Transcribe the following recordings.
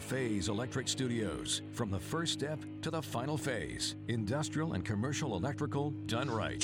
Phase Electric Studios. From the first step to the final phase, industrial and commercial electrical done right.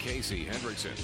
Casey Hendrickson.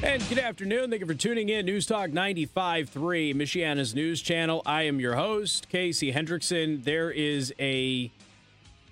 And good afternoon. Thank you for tuning in. News Talk 95.3, Michiana's news channel. I am your host, Casey Hendrickson. There is a,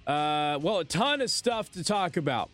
uh, well, a ton of stuff to talk about.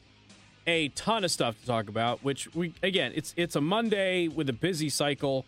A ton of stuff to talk about, which we, again, it's it's a Monday with a busy cycle,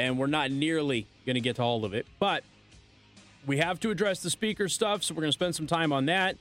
and we're not nearly going to get to all of it. But we have to address the speaker stuff, so we're going to spend some time on that.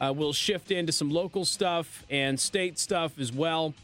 Uh, we'll shift into some local stuff and state stuff as well.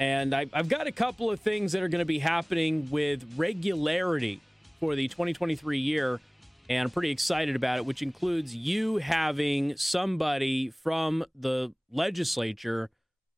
And I, have got a couple of things that are going to be happening with regularity for the 2023 year. And I'm pretty excited about it, which includes you having somebody from the legislature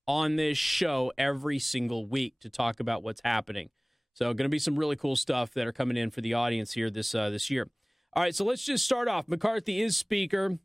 on this show every single week to talk about what's happening. So, going to be some really cool stuff that are coming in for the audience here this uh, this year. All right, so let's just start off. McCarthy is speaker.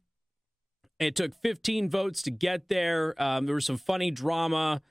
It took 15 votes to get there. Um, there was some funny drama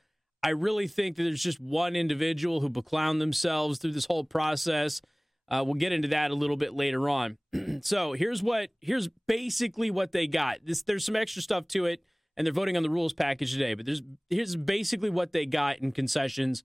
I really think that there's just one individual who beclowned themselves through this whole process. Uh, we'll get into that a little bit later on. so here's what here's basically what they got. This there's some extra stuff to it, and they're voting on the rules package today. But there's here's basically what they got in concessions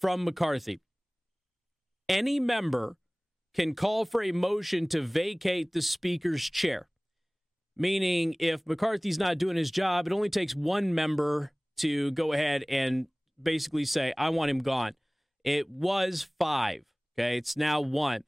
from McCarthy. Any member can call for a motion to vacate the speaker's chair. Meaning, if McCarthy's not doing his job, it only takes one member to go ahead and basically say, I want him gone. It was five. Okay. It's now one.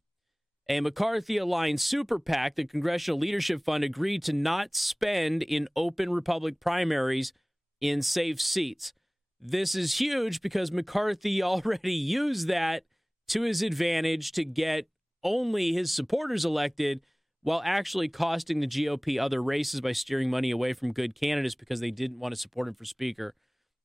A McCarthy aligned super PAC, the Congressional Leadership Fund, agreed to not spend in open Republic primaries in safe seats. This is huge because McCarthy already used that to his advantage to get only his supporters elected while actually costing the GOP other races by steering money away from good candidates because they didn't want to support him for Speaker.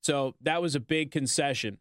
So that was a big concession.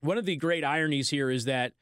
One of the great ironies here is that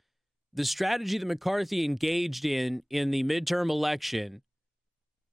the strategy that McCarthy engaged in in the midterm election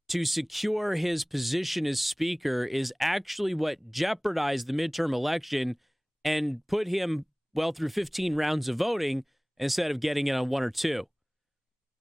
to secure his position as Speaker is actually what jeopardized the midterm election and put him well through 15 rounds of voting instead of getting it on one or two.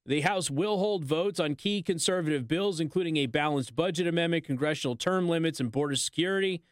The House will hold votes on key conservative bills, including a balanced budget amendment, congressional term limits, and border security.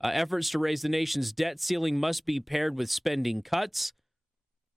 Uh, efforts to raise the nation's debt ceiling must be paired with spending cuts.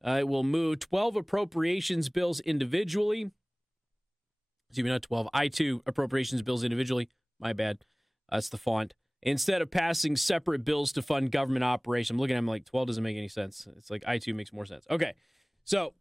Uh, it will move 12 appropriations bills individually. Excuse me, not 12. I 2 appropriations bills individually. My bad. That's the font. Instead of passing separate bills to fund government operations, I'm looking at them like 12 doesn't make any sense. It's like I 2 makes more sense. Okay. So,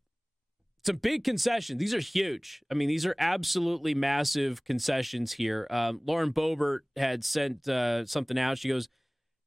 some big concessions. These are huge. I mean, these are absolutely massive concessions here. Um, Lauren Boebert had sent uh, something out. She goes,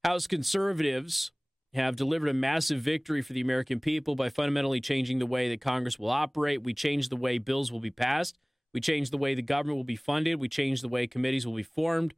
House conservatives have delivered a massive victory for the American people by fundamentally changing the way that Congress will operate. We changed the way bills will be passed. We changed the way the government will be funded. We changed the way committees will be formed.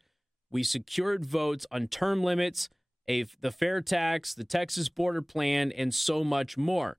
We secured votes on term limits, a, the fair tax, the Texas border plan, and so much more.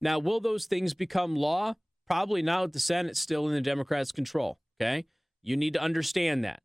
Now, will those things become law? Probably not with the Senate still in the Democrats' control. Okay. You need to understand that.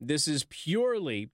This is purely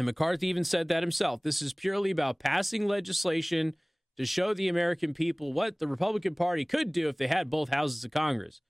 and McCarthy even said that himself. This is purely about passing legislation to show the American people what the Republican Party could do if they had both houses of Congress.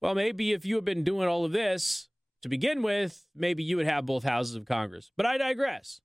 Well, maybe if you had been doing all of this to begin with, maybe you would have both houses of Congress. But I digress.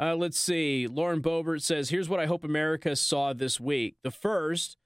Uh, let's see. Lauren Boebert says, "Here's what I hope America saw this week. The first,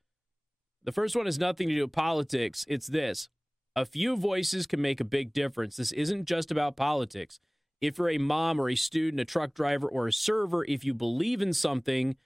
the first one has nothing to do with politics. It's this: a few voices can make a big difference. This isn't just about politics if you're a mom or a student, a truck driver, or a server, if you believe in something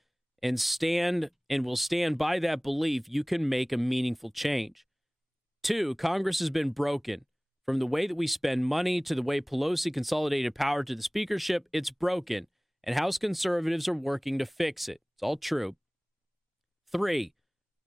and stand and will stand by that belief, you can make a meaningful change. Two, Congress has been broken. From the way that we spend money to the way Pelosi consolidated power to the speakership, it's broken. And House conservatives are working to fix it. It's all true. Three,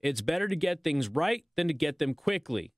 it's better to get things right than to get them quickly.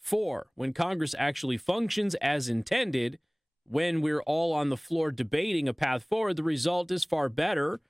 Four, when Congress actually functions as intended, when we're all on the floor debating a path forward, the result is far better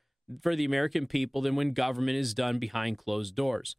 for the American people than when government is done behind closed doors.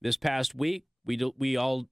This past week, we we all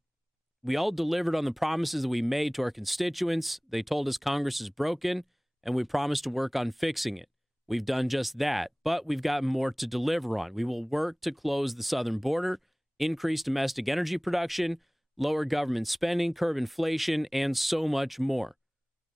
we all delivered on the promises that we made to our constituents. They told us Congress is broken, and we promised to work on fixing it. We've done just that, but we've got more to deliver on. We will work to close the southern border increase domestic energy production, lower government spending, curb inflation, and so much more.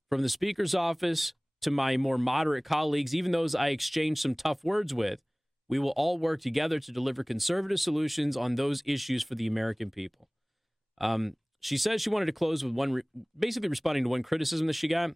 From the Speaker's office to my more moderate colleagues, even those I exchanged some tough words with, we will all work together to deliver conservative solutions on those issues for the American people. Um, she says she wanted to close with one, re- basically responding to one criticism that she got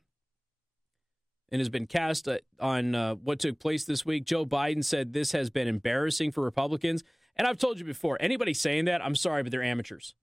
and has been cast uh, on uh, what took place this week. Joe Biden said this has been embarrassing for Republicans. And I've told you before, anybody saying that, I'm sorry, but they're amateurs.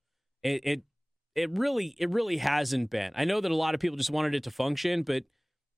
It, it, it really, it really hasn't been. I know that a lot of people just wanted it to function, but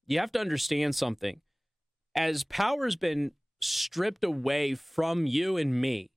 you have to understand something. As power has been stripped away from you and me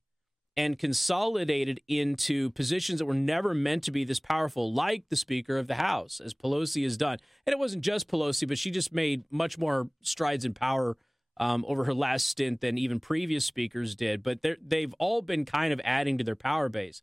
and consolidated into positions that were never meant to be this powerful, like the Speaker of the House, as Pelosi has done. And it wasn't just Pelosi, but she just made much more strides in power um, over her last stint than even previous speakers did. But they've all been kind of adding to their power base.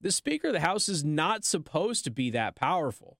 The Speaker of the House is not supposed to be that powerful.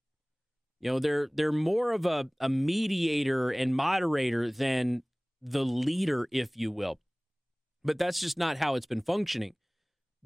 You know, they're they're more of a, a mediator and moderator than the leader, if you will. But that's just not how it's been functioning.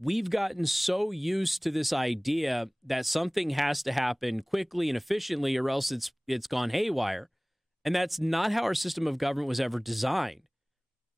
We've gotten so used to this idea that something has to happen quickly and efficiently, or else it's it's gone haywire. And that's not how our system of government was ever designed.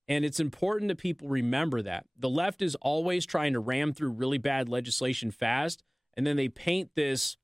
And it's important that people remember that. The left is always trying to ram through really bad legislation fast, and then they paint this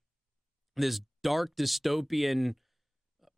this dark dystopian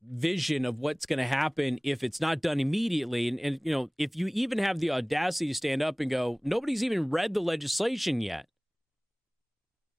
vision of what's going to happen if it's not done immediately. And, and, you know, if you even have the audacity to stand up and go, nobody's even read the legislation yet.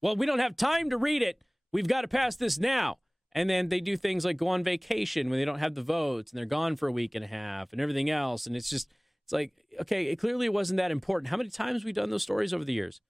Well, we don't have time to read it. We've got to pass this now. And then they do things like go on vacation when they don't have the votes and they're gone for a week and a half and everything else. And it's just, it's like, okay, it clearly wasn't that important. How many times we've we done those stories over the years?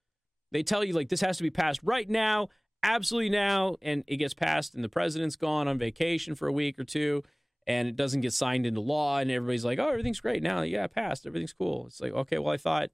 They tell you, like, this has to be passed right now absolutely now, and it gets passed, and the president's gone on vacation for a week or two, and it doesn't get signed into law, and everybody's like, "Oh, everything's great now. Yeah, passed. Everything's cool." It's like, okay, well, I thought,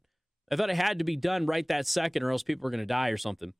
I thought it had to be done right that second, or else people are going to die or something.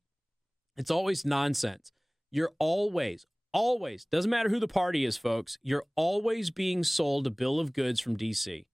It's always nonsense. You're always, always doesn't matter who the party is, folks. You're always being sold a bill of goods from D.C.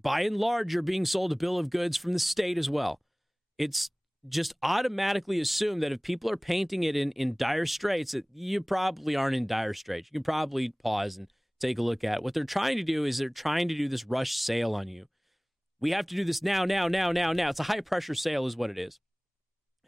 By and large, you're being sold a bill of goods from the state as well. It's just automatically assume that if people are painting it in, in dire straits, that you probably aren't in dire straits. You can probably pause and take a look at it. What they're trying to do is they're trying to do this rush sale on you. We have to do this now, now, now, now, now. It's a high pressure sale, is what it is.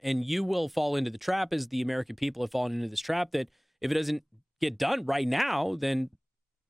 And you will fall into the trap, as the American people have fallen into this trap, that if it doesn't get done right now, then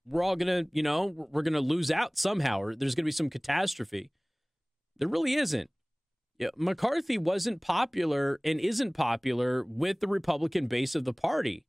we're all to, you know, we're to lose out somehow, or there's to be some catastrophe. There really isn't. McCarthy wasn't popular and isn't popular with the Republican base of the party.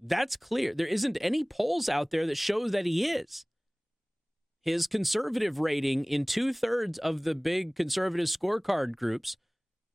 That's clear. There isn't any polls out there that show that he is. His conservative rating in two thirds of the big conservative scorecard groups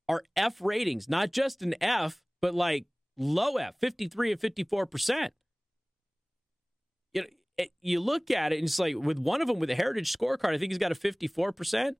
are F ratings, not just an F, but like low F, 53 and 54%. You, know, you look at it and it's like with one of them with a heritage scorecard, I think he's got a 54%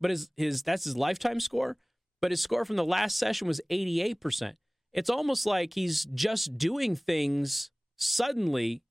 but his his that's his lifetime score. But his score from the last session was 88%. It's almost like he's just doing things suddenly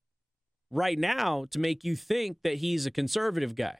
right now to make you think that he's a conservative guy.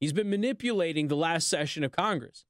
He's been manipulating the last session of Congress.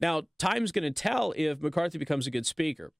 Now, time's going to tell if McCarthy becomes a good speaker,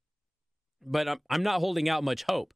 but I'm, I'm not holding out much hope.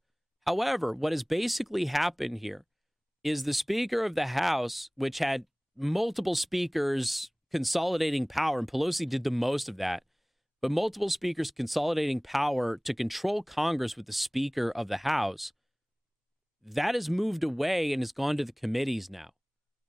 However, what has basically happened here is the Speaker of the House, which had multiple speakers consolidating power, and Pelosi did the most of that. But multiple speakers consolidating power to control Congress with the Speaker of the House, that has moved away and has gone to the committees now.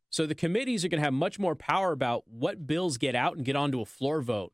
So the committees are going to have much more power about what bills get out and get onto a floor vote.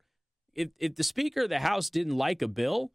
If, if the Speaker of the House didn't like a bill,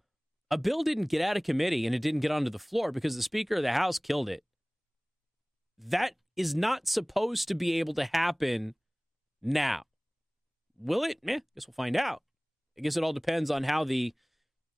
a bill didn't get out of committee and it didn't get onto the floor because the Speaker of the House killed it. That is not supposed to be able to happen now. Will it? Eh, guess we'll find out. I guess it all depends on how the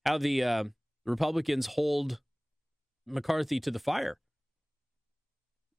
how the uh, Republicans hold McCarthy to the fire.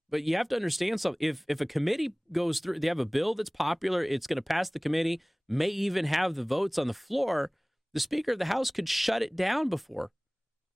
But you have to understand something. If if a committee goes through, they have a bill that's popular, it's going to pass the committee, may even have the votes on the floor. The Speaker of the House could shut it down before.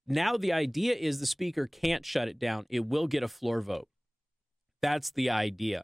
Now the idea is the Speaker can't shut it down; it will get a floor vote. That's the idea.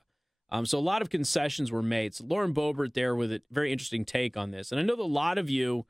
Um, so a lot of concessions were made. So Lauren Boebert there with a very interesting take on this. And I know that a lot of you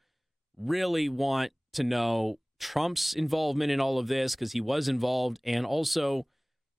really want to know Trump's involvement in all of this because he was involved. And also,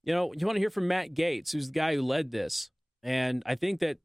you know, you want to hear from Matt Gaetz, who's the guy who led this. And I think that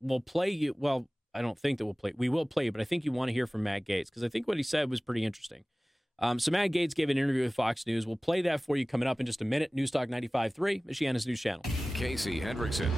we'll play you. Well, I don't think that we'll play. We will play, but I think you want to hear from Matt Gaetz because I think what he said was pretty interesting. Um, so Matt Gaetz gave an interview with Fox News. We'll play that for you coming up in just a minute. News Talk 95.3, Michiana's news channel. Casey Hendrickson.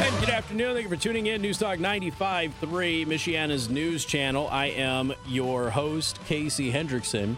And good afternoon. Thank you for tuning in. News Talk 95.3, Michiana's news channel. I am your host, Casey Hendrickson.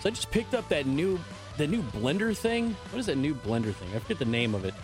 So I just picked up that new the new blender thing. What is that new blender thing? I forget the name of it.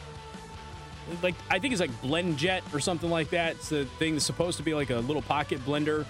Like I think it's like BlendJet or something like that. It's the thing that's supposed to be like a little pocket blender.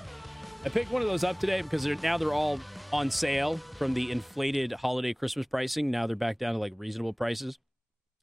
I picked one of those up today because they're, now they're all on sale from the inflated holiday Christmas pricing. Now they're back down to like reasonable prices.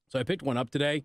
So I picked one up today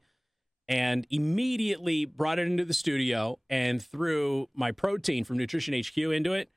and immediately brought it into the studio and threw my protein from Nutrition HQ into it.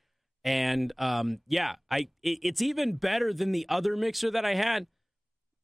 And um, yeah, I it, it's even better than the other mixer that I had.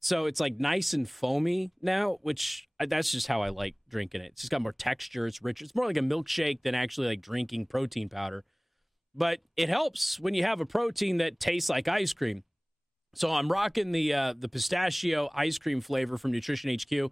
So it's like nice and foamy now, which uh, that's just how I like drinking it. It's just got more texture. It's rich. It's more like a milkshake than actually like drinking protein powder. But it helps when you have a protein that tastes like ice cream. So I'm rocking the uh, the pistachio ice cream flavor from Nutrition HQ.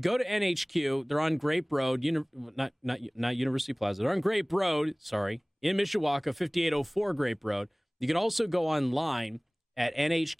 Go to NHQ. They're on Grape Road, uni- not not not University Plaza. They're on Grape Road. Sorry, in Mishawaka, 5804 Grape Road. You can also go online at nhqsb.com.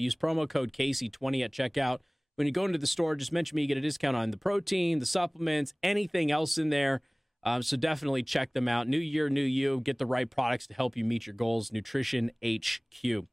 Use promo code Casey20 at checkout. When you go into the store, just mention me. You get a discount on the protein, the supplements, anything else in there. Um, so definitely check them out. New year, new you. Get the right products to help you meet your goals. Nutrition HQ.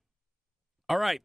All right.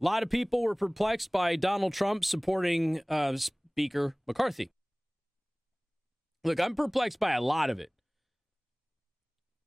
A lot of people were perplexed by Donald Trump supporting uh, Speaker McCarthy. Look, I'm perplexed by a lot of it.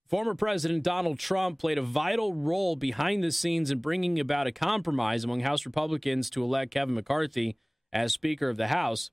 Former President Donald Trump played a vital role behind the scenes in bringing about a compromise among House Republicans to elect Kevin McCarthy as Speaker of the House.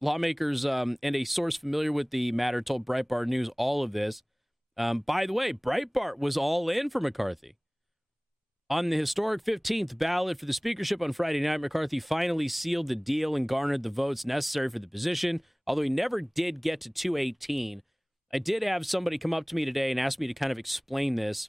Lawmakers um, and a source familiar with the matter told Breitbart News all of this. Um, by the way, Breitbart was all in for McCarthy. On the historic 15th ballot for the speakership on Friday night, McCarthy finally sealed the deal and garnered the votes necessary for the position, although he never did get to 218. I did have somebody come up to me today and ask me to kind of explain this.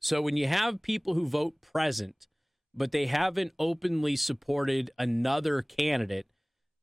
So when you have people who vote present, but they haven't openly supported another candidate,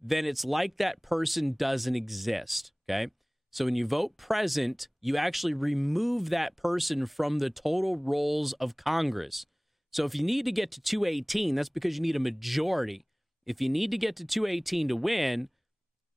then it's like that person doesn't exist. Okay. So when you vote present, you actually remove that person from the total rolls of Congress. So if you need to get to 218, that's because you need a majority. If you need to get to 218 to win,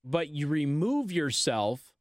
but you remove yourself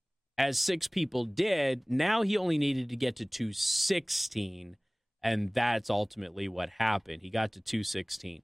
as six people did. Now he only needed to get to 216, and that's ultimately what happened. He got to 216.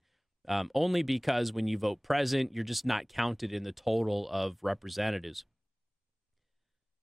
Um, only because when you vote present, you're just not counted in the total of representatives.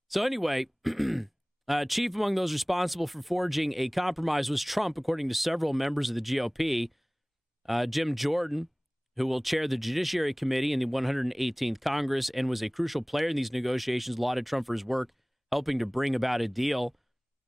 So, anyway, uh, chief among those responsible for forging a compromise was Trump, according to several members of the GOP. Uh, Jim Jordan, who will chair the Judiciary Committee in the 118th Congress and was a crucial player in these negotiations, lauded Trump for his work helping to bring about a deal.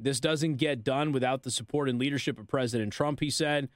This doesn't get done without the support and leadership of President Trump, he said.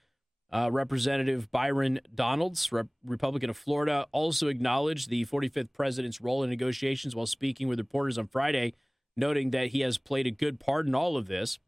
Uh, Representative Byron Donalds, Rep- Republican of Florida, also acknowledged the 45th president's role in negotiations while speaking with reporters on Friday, noting that he has played a good part in all of this.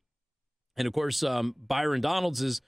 And of course, um, Byron Donalds is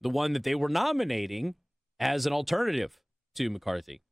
the one that they were nominating as an alternative to McCarthy.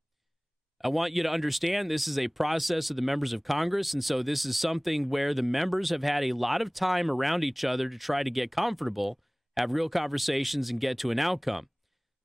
I want you to understand this is a process of the members of Congress. And so this is something where the members have had a lot of time around each other to try to get comfortable, have real conversations, and get to an outcome.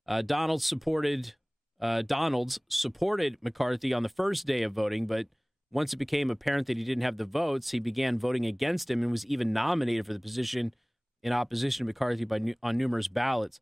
Uh, Donald supported uh, Donalds supported McCarthy on the first day of voting, but once it became apparent that he didn't have the votes, he began voting against him and was even nominated for the position in opposition to McCarthy by on numerous ballots.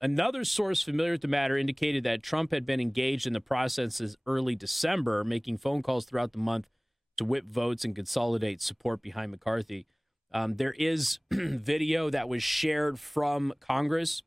Another source familiar with the matter indicated that Trump had been engaged in the process since early December, making phone calls throughout the month to whip votes and consolidate support behind McCarthy. Um, there is video that was shared from Congress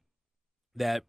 that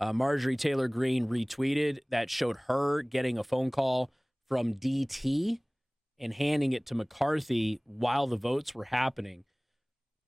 uh, Marjorie Taylor Greene retweeted that showed her getting a phone call from DT and handing it to McCarthy while the votes were happening.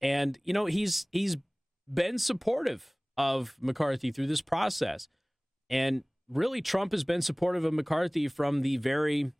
And you know, he's he's been supportive of McCarthy through this process. And really Trump has been supportive of McCarthy from the very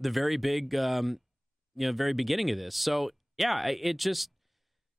the very big um you know, very beginning of this. So, yeah, it just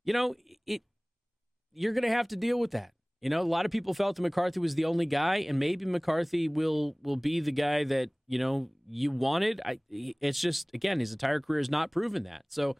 you know, it you're going to have to deal with that. You know, a lot of people felt that McCarthy was the only guy, and maybe McCarthy will will be the guy that you know you wanted. I, it's just again, his entire career has not proven that. So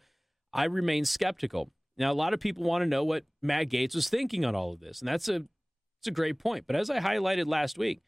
I remain skeptical. Now, a lot of people want to know what Matt Gaetz was thinking on all of this, and that's a it's a great point. But as I highlighted last week,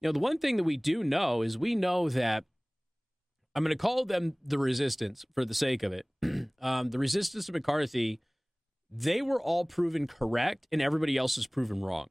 you know, the one thing that we do know is we know that I'm going to call them the resistance for the sake of it. um, the resistance to McCarthy they were all proven correct and everybody else is proven wrong.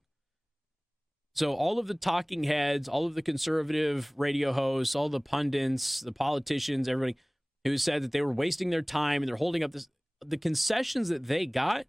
So all of the talking heads, all of the conservative radio hosts, all the pundits, the politicians, everybody who said that they were wasting their time and they're holding up this the concessions that they got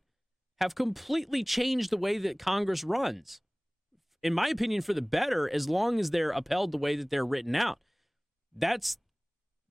have completely changed the way that Congress runs. In my opinion for the better as long as they're upheld the way that they're written out. That's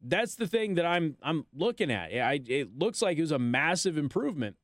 that's the thing that I'm I'm looking at. I, it looks like it was a massive improvement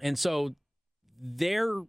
and so their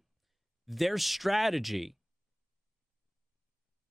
their strategy,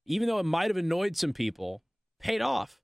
even though it might have annoyed some people, paid off.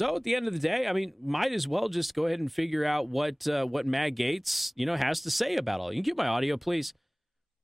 So at the end of the day, I mean, might as well just go ahead and figure out what uh, what Matt Gaetz, you know, has to say about all. You can get my audio, please.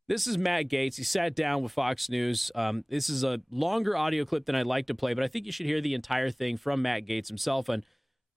This is Matt Gaetz. He sat down with Fox News. Um, this is a longer audio clip than I'd like to play, but I think you should hear the entire thing from Matt Gaetz himself on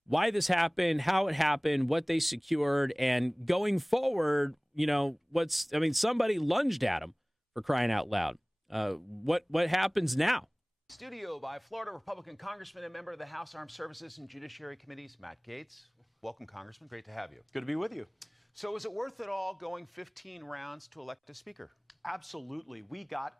why this happened, how it happened, what they secured, and going forward, you know, what's I mean, somebody lunged at him for crying out loud. Uh, what what happens now? Studio by Florida Republican Congressman and member of the House Armed Services and Judiciary Committees, Matt Gaetz. Welcome, Congressman. Great to have you. Good to be with you. So, is it worth it all going 15 rounds to elect a speaker? Absolutely. We got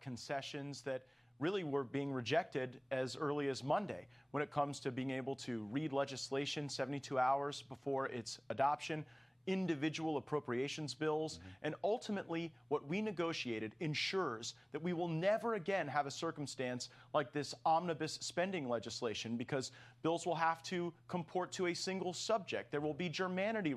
concessions that really were being rejected as early as Monday when it comes to being able to read legislation 72 hours before its adoption, individual appropriations bills, mm-hmm. and ultimately what we negotiated ensures that we will never again have a circumstance like this omnibus spending legislation because bills will have to comport to a single subject. There will be germanity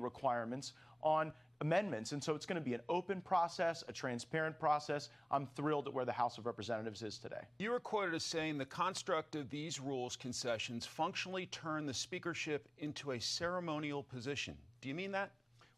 requirements on amendments. And so it's going to be an open process, a transparent process. I'm thrilled at where the House of Representatives is today. You were quoted as saying the construct of these rules concessions functionally turn the speakership into a ceremonial position. Do you mean that?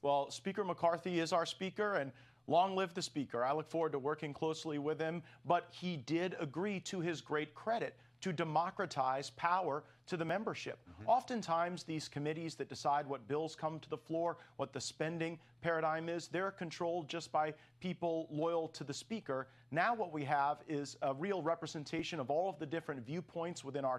Well, Speaker McCarthy is our speaker, and Long live the Speaker. I look forward to working closely with him, but he did agree to his great credit to democratize power to the membership. Mm-hmm. Oftentimes, these committees that decide what bills come to the floor, what the spending paradigm is, they're controlled just by people loyal to the Speaker. Now, what we have is a real representation of all of the different viewpoints within our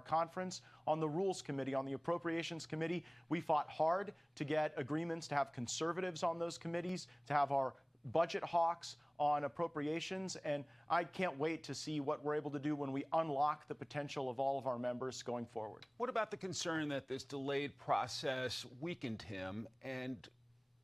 conference. On the Rules Committee, on the Appropriations Committee, we fought hard to get agreements to have conservatives on those committees, to have our budget hawks on appropriations, and I can't wait to see what we're able to do when we unlock the potential of all of our members going forward. What about the concern that this delayed process weakened him? And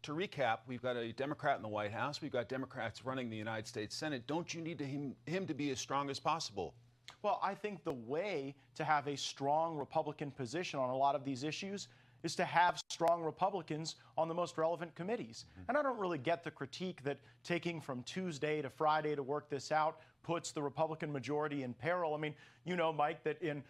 to recap, we've got a Democrat in the White House, we've got Democrats running the United States Senate. Don't you need to him, him to be as strong as possible? Well, I think the way to have a strong Republican position on a lot of these issues is to have strong Republicans on the most relevant committees. Mm-hmm. And I don't really get the critique that taking from Tuesday to Friday to work this out puts the Republican majority in peril. I mean, you know, Mike, that in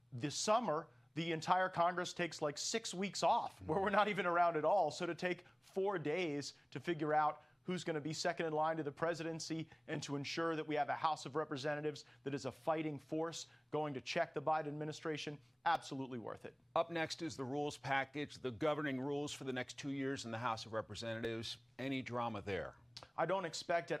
the summer, the entire Congress takes like six weeks off mm-hmm. where we're not even around at all. So to take four days to figure out who's going to be second in line to the presidency and to ensure that we have a House of Representatives that is a fighting force going to check the Biden administration, absolutely worth it. Up next is the rules package, the governing rules for the next two years in the House of Representatives. Any drama there? I don't expect it.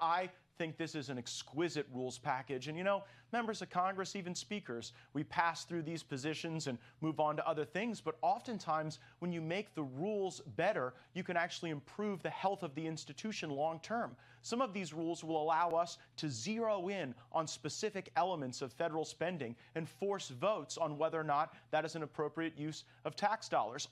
I think this is an exquisite rules package. And you know, members of Congress, even speakers, we pass through these positions and move on to other things. But oftentimes, when you make the rules better, you can actually improve the health of the institution long term. Some of these rules will allow us to zero in on specific elements of federal spending and force votes on whether or not that is an appropriate use of tax dollars.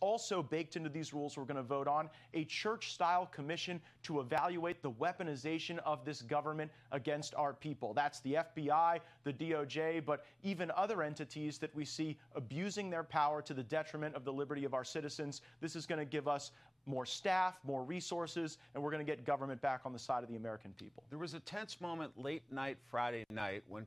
Also, baked into these rules, we're going to vote on a church style commission to evaluate the weaponization of this government against our people. That's the FBI, the DOJ, but even other entities that we see abusing their power to the detriment of the liberty of our citizens. This is going to give us more staff, more resources, and we're going to get government back on the side of the American people. There was a tense moment late night Friday night when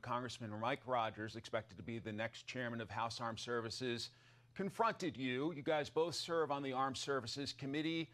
Congressman Mike Rogers, expected to be the next chairman of House Armed Services, confronted you. You guys both serve on the Armed Services Committee.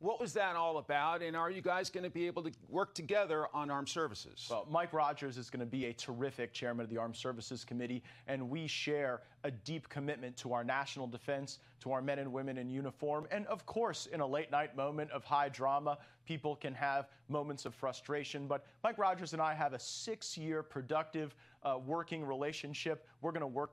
What was that all about? And are you guys going to be able to work together on armed services? Well, Mike Rogers is going to be a terrific chairman of the Armed Services Committee, and we share a deep commitment to our national defense, to our men and women in uniform. And of course, in a late night moment of high drama, people can have moments of frustration. But Mike Rogers and I have a six year productive uh, working relationship. We're going to work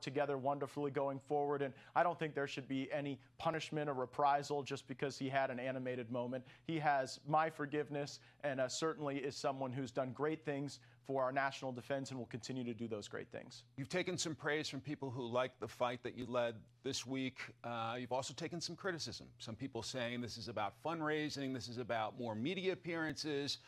together wonderfully going forward. And I don't think there should be any punishment or reprisal just because he had an animated moment. He has my forgiveness and uh, certainly is someone who's done great things for our national defense and will continue to do those great things. You've taken some praise from people who like the fight that you led this week. Uh, you've also taken some criticism. Some people saying this is about fundraising, this is about more media appearances.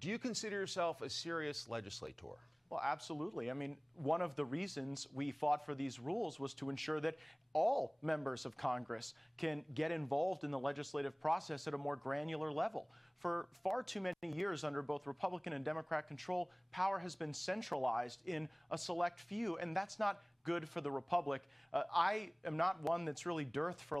Do you consider yourself a serious legislator? Well, absolutely. I mean, one of the reasons we fought for these rules was to ensure that all members of Congress can get involved in the legislative process at a more granular level. For far too many years, under both Republican and Democrat control, power has been centralized in a select few, and that's not good for the Republic. Uh, I am not one that's really dearth for a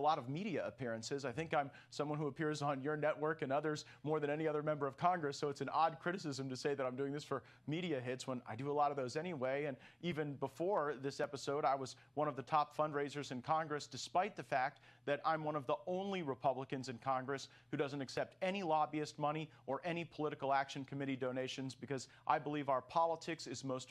lot of media appearances. I think I'm someone who appears on your network and others more than any other member of Congress. So it's an odd criticism to say that I'm doing this for media hits when I do a lot of those anyway. And even before this episode, I was one of the top fundraisers in Congress, despite the fact that I'm one of the only Republicans in Congress who doesn't accept any lobbyist money or any political action committee donations because I believe our politics is most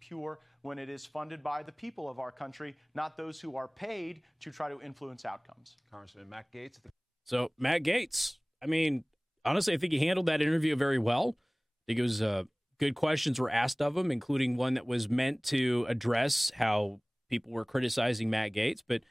pure when it is funded by the people of our country, not those who are paid to try to influence outcomes. Congressman Matt Gaetz. So, Matt Gaetz, I mean, honestly, I think he handled that interview very well. I think it was uh, good questions were asked of him, including one that was meant to address how people were criticizing Matt Gaetz, But,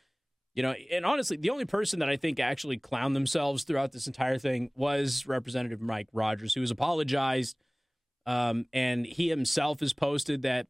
you know, and honestly, the only person that I think actually clowned themselves throughout this entire thing was Representative Mike Rogers, who has apologized. Um, and he himself has posted that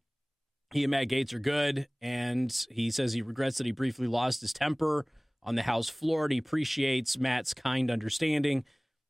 he and Matt Gaetz are good, and he says he regrets that he briefly lost his temper on the House floor. He appreciates Matt's kind understanding.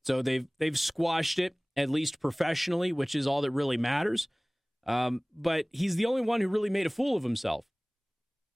So they've they've squashed it at least professionally, which is all that really matters. Um, but he's the only one who really made a fool of himself.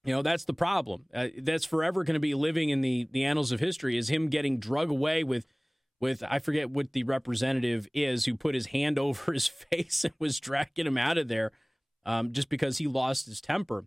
You know that's the problem. Uh, that's forever going to be living in the the annals of history. Is him getting drug away with with I forget what the representative is who put his hand over his face and was dragging him out of there um, just because he lost his temper.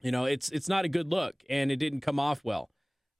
You know, it's it's not a good look, and it didn't come off well.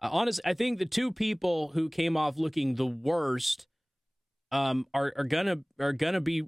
Uh, honest, I think the two people who came off looking the worst um, are are gonna are gonna be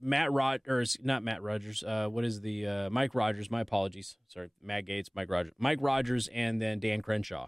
Matt Rod or not Matt Rogers. Uh, what is the uh, Mike Rogers? My apologies. Sorry, Matt Gaetz, Mike Rogers, Mike Rogers, and then Dan Crenshaw.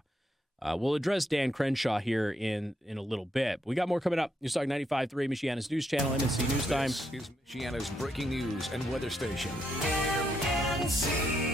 Uh, we'll address Dan Crenshaw here in in a little bit. But we got more coming up. News Talk 95.3, Michiana's News Channel, MNC News Time. This is Michiana's breaking news and weather station.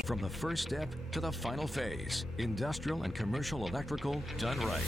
From the first step to the final phase, industrial and commercial electrical done right.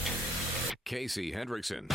Casey Hendrickson.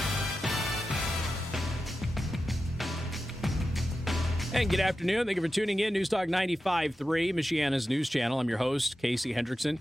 And good afternoon. Thank you for tuning in. News Talk 95.3, Michiana's News Channel. I'm your host, Casey Hendrickson.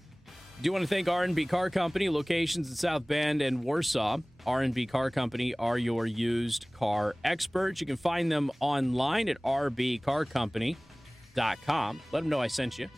Do want to thank R&B Car Company, locations in South Bend and Warsaw. R&B Car Company are your used car experts. You can find them online at rbcarcompany.com. Let them know I sent you.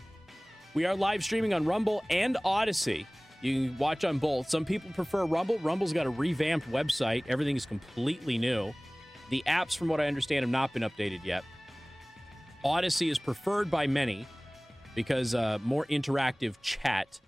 We are live streaming on Rumble and Odysee. You can watch on both. Some people prefer Rumble. Rumble's got a revamped website. Everything is completely new. The apps, from what I understand, have not been updated yet. Odysee is preferred by many because uh, more interactive chat.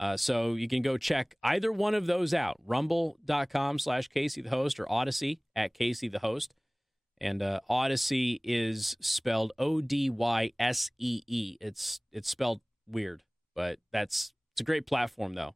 Uh, so you can go check either one of those out rumble.com slash Casey the host or Odysee at Casey the host. And uh, Odysee is spelled O D Y S E E. It's it's spelled weird, but that's it's a great platform though.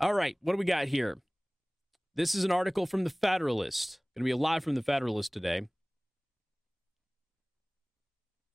All right, what do we got here? This is an article from the Federalist. Going to be a from the Federalist today.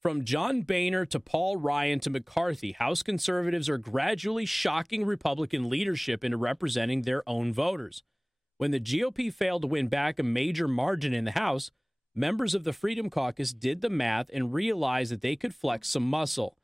From John Boehner to Paul Ryan to McCarthy, House conservatives are gradually shocking Republican leadership into representing their own voters. When the GOP failed to win back a major margin in the House, members of the Freedom Caucus did the math and realized that they could flex some muscle.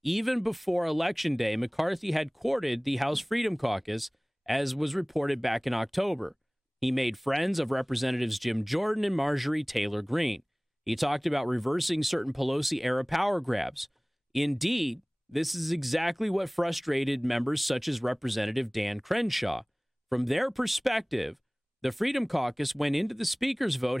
Even before Election Day, McCarthy had courted the House Freedom Caucus, as was reported back in October. He made friends of Representatives Jim Jordan and Marjorie Taylor Greene. He talked about reversing certain Pelosi era power grabs. Indeed, this is exactly what frustrated members such as Representative Dan Crenshaw. From their perspective, the Freedom Caucus went into the Speaker's vote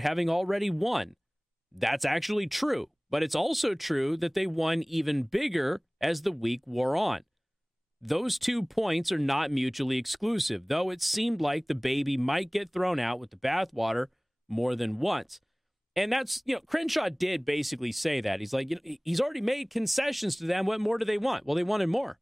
having already won. That's actually true, but it's also true that they won even bigger as the week wore on. Those two points are not mutually exclusive, though it seemed like the baby might get thrown out with the bathwater more than once. And that's, you know, Crenshaw did basically say that. He's like, you know, he's already made concessions to them. What more do they want? Well, they wanted more.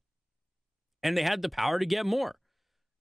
And they had the power to get more.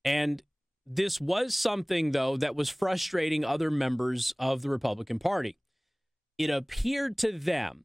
And this was something, though, that was frustrating other members of the Republican Party. It appeared to them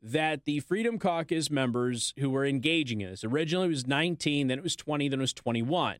that the Freedom Caucus members who were engaging in this, originally it was 19, then it was 20, then it was 21,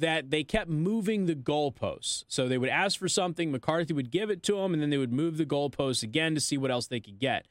that they kept moving the goalposts. So they would ask for something, McCarthy would give it to them, and then they would move the goalposts again to see what else they could get.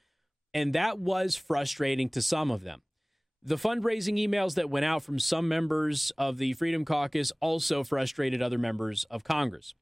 And that was frustrating to some of them. The fundraising emails that went out from some members of the Freedom Caucus also frustrated other members of Congress.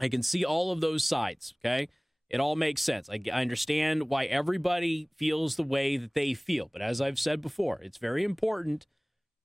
I can see all of those sides, okay? It all makes sense. I, I, understand why everybody feels the way that they feel. But as I've said before, it's very important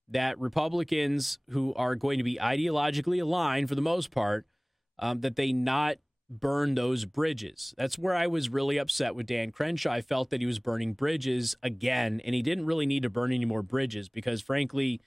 that Republicans who are going to be ideologically aligned for the most part, um, that they not burn those bridges. That's where I was really upset with Dan Crenshaw. I felt that he was burning bridges again, and he didn't really need to burn any more bridges because, frankly,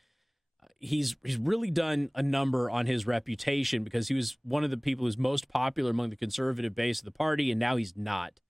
he's he's really done a number on his reputation because he was one of the people who's most popular among the conservative base of the party, and now he's not.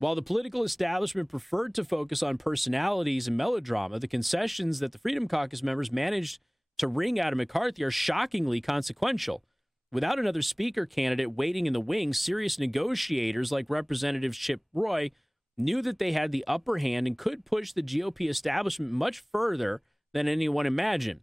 While the political establishment preferred to focus on personalities and melodrama, the concessions that the Freedom Caucus members managed to wring out of McCarthy are shockingly consequential. Without another speaker candidate waiting in the wings, serious negotiators like Representative Chip Roy knew that they had the upper hand and could push the GOP establishment much further than anyone imagined.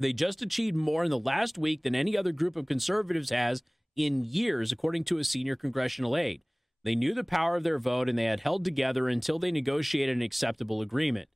They just achieved more in the last week than any other group of conservatives has in years, according to a senior congressional aide. They knew the power of their vote and they had held together until they negotiated an acceptable agreement.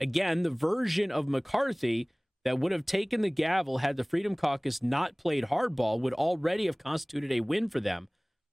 Again, the version of McCarthy that would have taken the gavel had the Freedom Caucus not played hardball would already have constituted a win for them.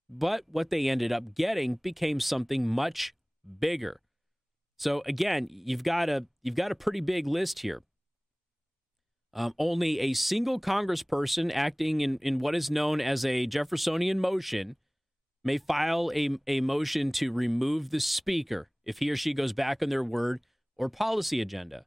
But what they ended up getting became something much bigger. So again, you've got a you've got a pretty big list here. Um, only a single congressperson acting in, in what is known as a Jeffersonian motion may file a, a motion to remove the speaker if he or she goes back on their word or policy agenda.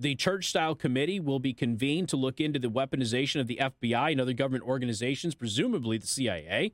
The church style committee will be convened to look into the weaponization of the FBI and other government organizations, presumably the CIA,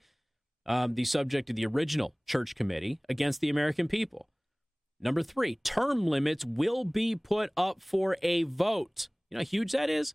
um, the subject of the original church committee, against the American people. Number three, term limits will be put up for a vote. You know how huge that is?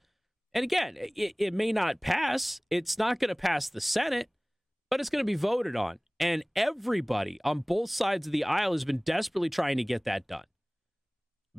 And again, it, it may not pass. It's not going to pass the Senate, but it's going to be voted on. And everybody on both sides of the aisle has been desperately trying to get that done.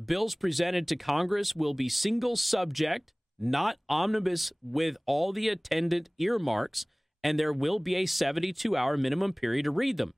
Bills presented to Congress will be single subject, not omnibus with all the attendant earmarks, and there will be a 72 hour minimum period to read them.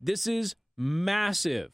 This is massive.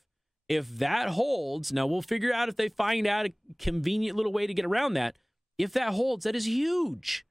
If that holds, now we'll figure out if they find out a convenient little way to get around that. If that holds, that is huge.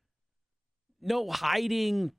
No hiding,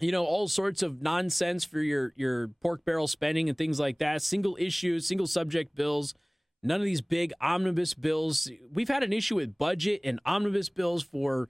you know, all sorts of nonsense for your your pork barrel spending and things like that. Single issues, single subject bills. None of these big omnibus bills. We've had an issue with budget and omnibus bills for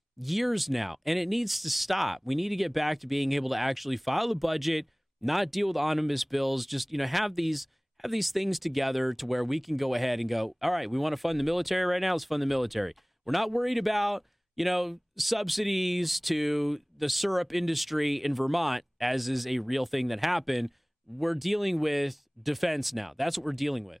years now, and it needs to stop. We need to get back to being able to actually file a budget, not deal with omnibus bills, just, you know, have these have these things together to where we can go ahead and go, all right, we want to fund the military right now. Let's fund the military. We're not worried about, you know, subsidies to the syrup industry in Vermont, as is a real thing that happened. We're dealing with defense now. That's what we're dealing with.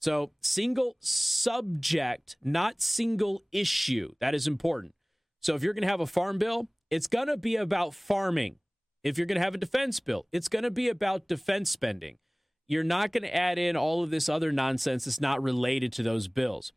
So, single subject, not single issue. That is important. So, if you're going to have a farm bill, it's going to be about farming. If you're going to have a defense bill, it's going to be about defense spending you're not going to add in all of this other nonsense that's not related to those bills.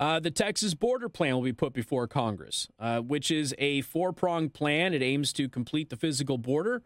Uh, the Texas border plan will be put before Congress, uh, which is a four pronged plan. It aims to complete the physical border,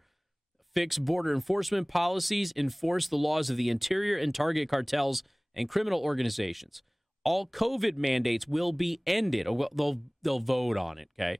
fix border enforcement policies, enforce the laws of the interior, and target cartels and criminal organizations. All COVID mandates will be ended. They'll, they'll vote on it, okay?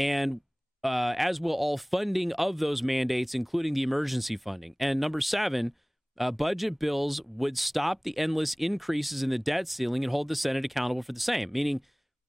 and uh, as will all funding of those mandates, including the emergency funding. And number seven, uh, budget bills would stop the endless increases in the debt ceiling and hold the Senate accountable for the same. Meaning,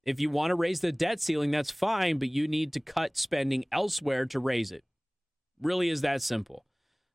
if you want to raise the debt ceiling, that's fine, but you need to cut spending elsewhere to raise it. Really is that simple.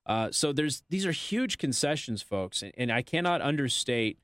Uh, so there's these are huge concessions, folks, and, and I cannot understate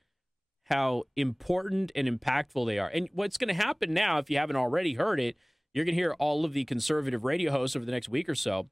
how important and impactful they are. And what's going to happen now, if you haven't already heard it, you're going to hear all of the conservative radio hosts over the next week or so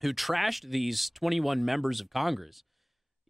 who trashed these 21 members of Congress.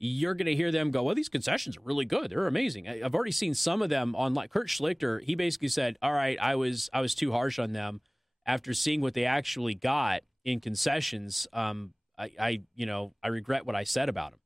You're going to hear them go, well, these concessions are really good. They're amazing. I've already seen some of them on like Kurt Schlichter. He basically said, all right, I was I was too harsh on them after seeing what they actually got in concessions. Um, I, I, you know, I regret what I said about them.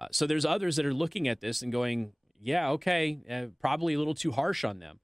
Uh, so there's others that are looking at this and going, yeah, okay, uh, probably a little too harsh on them.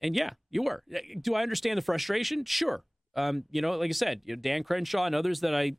And yeah, you were. Uh, do I understand the frustration? Sure. Um, you know, like I said, you know, Dan Crenshaw and others that I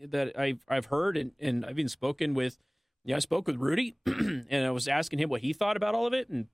that I've I've heard and, and I've even spoken with. Yeah, I spoke with Rudy and I was asking him what he thought about all of it, and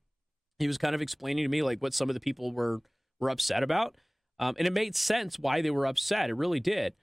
he was kind of explaining to me like what some of the people were were upset about. Um, and it made sense why they were upset. It really did.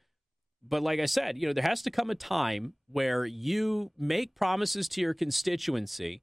But like I said, you know, there has to come a time where you make promises to your constituency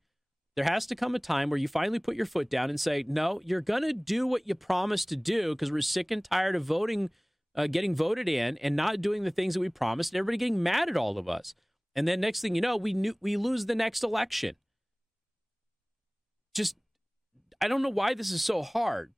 there has to come a time where you finally put your foot down and say, no, you're going to do what you promised to do because we're sick and tired of voting, uh, getting voted in and not doing the things that we promised and everybody getting mad at all of us. And then next thing you know, we knew, we lose the next election. Just, I don't know why this is so hard.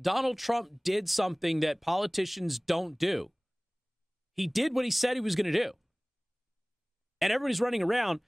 Donald Trump did something that politicians don't do. He did what he said he was going to do. And everybody's running around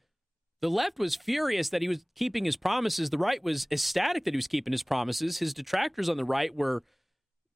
the left was furious that he was keeping his promises. The right was ecstatic that he was keeping his promises. His detractors on the right were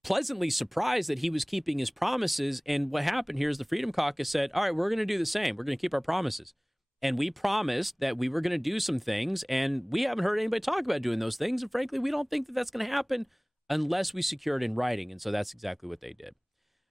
pleasantly surprised that he was keeping his promises. And what happened here is the Freedom Caucus said, All right, we're going to do the same. We're going to keep our promises. And we promised that we were going to do some things. And we haven't heard anybody talk about doing those things. And frankly, we don't think that that's going to happen unless we secure it in writing. And so that's exactly what they did.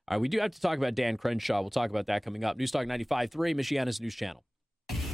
All right, we do have to talk about Dan Crenshaw. We'll talk about that coming up. News Talk 95.3, Michiana's news channel.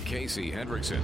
Casey Hendrickson.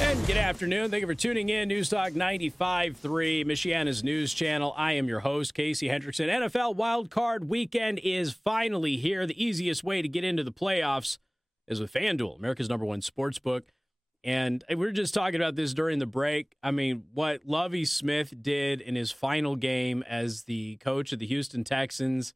And good afternoon. Thank you for tuning in. News Talk 95.3, Michiana's news channel. I am your host, Casey Hendrickson. NFL wildcard weekend is finally here. The easiest way to get into the playoffs is with FanDuel, America's number one sports book. And we were just talking about this during the break. I mean, what Lovie Smith did in his final game as the coach of the Houston Texans,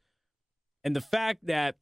and the fact that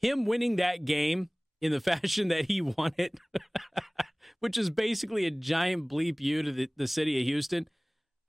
him winning that game in the fashion that he won it, which is basically a giant bleep you to the, the city of Houston.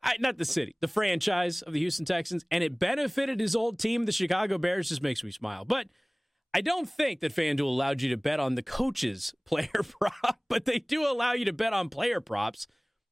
I, not the city, the franchise of the Houston Texans, and it benefited his old team, the Chicago Bears, just makes me smile. But I don't think that FanDuel allowed you to bet on the coach's player prop, but they do allow you to bet on player props.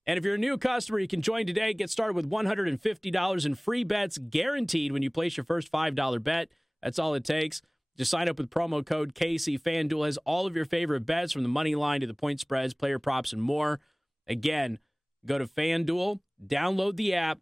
And if you're a new customer, you can join today. Get started with $150 in free bets guaranteed when you place your first $5 bet. That's all it takes. Just sign up with promo code Casey. FanDuel has all of your favorite bets from the money line to the point spreads, player props, and more. Again, go to FanDuel, download the app.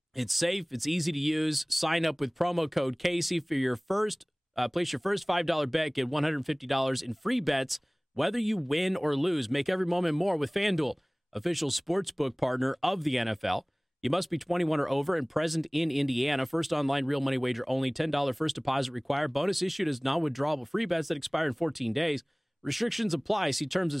It's safe, it's easy to use. Sign up with promo code Casey for your first, uh, place your first $5 bet, get $150 in free bets, whether you win or lose. Make every moment more with FanDuel, official sportsbook partner of the NFL. You must be 21 or over and present in Indiana. First online real money wager only. $10 first deposit required. Bonus issued as non withdrawable free bets that expire in 14 days. Restrictions apply. See terms at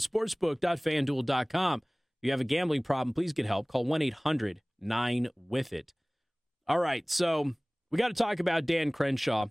sportsbook.fanduel.com. If you have a gambling problem, please get help. Call 1 800 9 with it. All right. So we got to talk about Dan Crenshaw.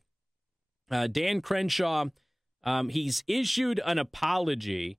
Uh, Dan Crenshaw, um, he's issued an apology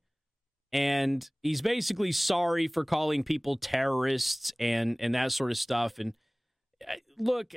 and he's basically sorry for calling people terrorists and and that sort of stuff. And uh, look,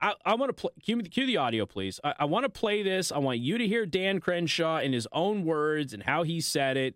I, I want to play. Cue, cue, the audio, please. I, I want to play this. I want you to hear Dan Crenshaw in his own words and how he said it.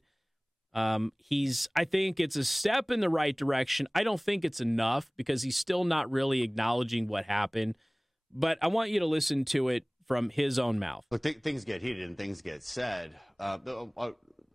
Um, he's. I think it's a step in the right direction. I don't think it's enough because he's still not really acknowledging what happened. But I want you to listen to it from his own mouth. Look, th- things get heated and things get said. Uh, uh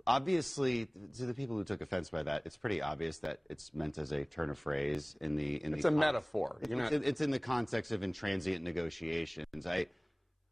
obviously, to the people who took offense by that, it's pretty obvious that it's meant as a turn of phrase in the in it's the. It's a metaphor. It's, not... it's, in the context of intransient negotiations. I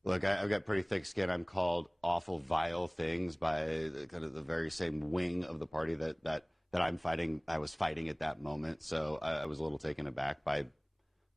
look. I, have got pretty thick skin. I'm called awful, vile things by the, kind of the very same wing of the party that that that I'm fighting. I was fighting at that moment, so I, I was a little taken aback by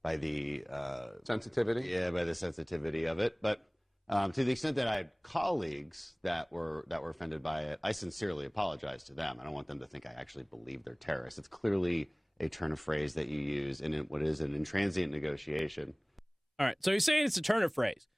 by the uh, sensitivity. Yeah, by the sensitivity of it. But um, to the extent that I had colleagues that were that were offended by it, I sincerely apologize to them. I don't want them to think I actually believe they're terrorists. It's clearly a turn of phrase that you use in what is an intransient negotiation. All right, so he's saying it's a turn of phrase.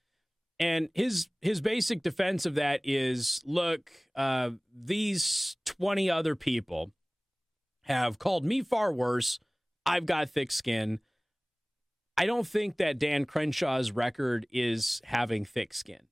And his his basic defense of that is, look, uh, these twenty other people have called me far worse. I've got thick skin. I don't think that Dan Crenshaw's record is having thick skin.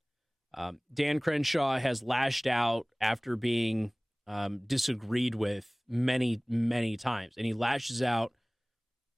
Um, Dan Crenshaw has lashed out after being um, disagreed with many, many times, and he lashes out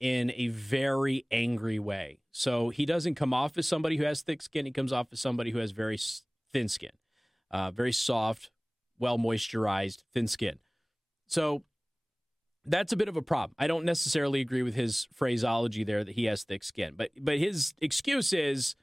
in a very angry way. So he doesn't come off as somebody who has thick skin. He comes off as somebody who has very thin skin, uh, very soft, well moisturized, thin skin. So that's a bit of a problem. I don't necessarily agree with his phraseology there that he has thick skin, but but his excuse is.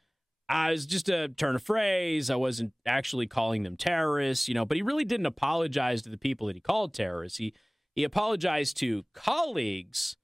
I was just a turn of phrase. I wasn't actually calling them terrorists, you know, but he really didn't apologize to the people that he called terrorists. He he apologized to colleagues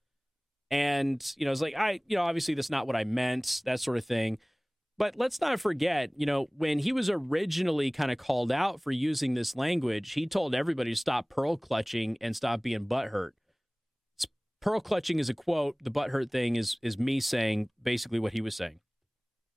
and, you know, it's like, I, you know, obviously that's not what I meant, that sort of thing. But let's not forget, you know, when he was originally kind of called out for using this language, he told everybody to stop pearl clutching and stop being butthurt. Pearl clutching is a quote. The butthurt thing is is me saying basically what he was saying.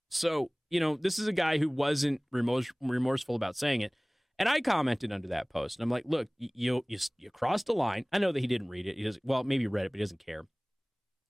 So, you know, this is a guy who wasn't remorse, remorseful about saying it. And I commented under that post. And I'm like, look, you, you you crossed a line. I know that he didn't read it. He doesn't well, maybe he read it, but he doesn't care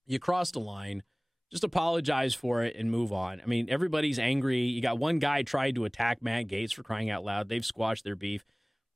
you crossed a line. Just apologize for it and move on. I mean, everybody's angry. You got one guy tried to attack Matt Gaetz for crying out loud. They've squashed their beef.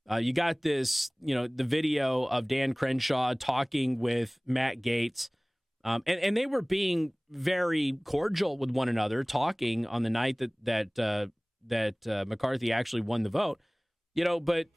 Uh, you got this, you know, the video of Dan Crenshaw talking with Matt Gaetz. Um, and, and they were being very cordial with one another, talking on the night that that uh, that uh, McCarthy actually won the vote. You know, but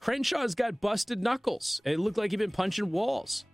Crenshaw's got busted knuckles. It looked like he'd been punching walls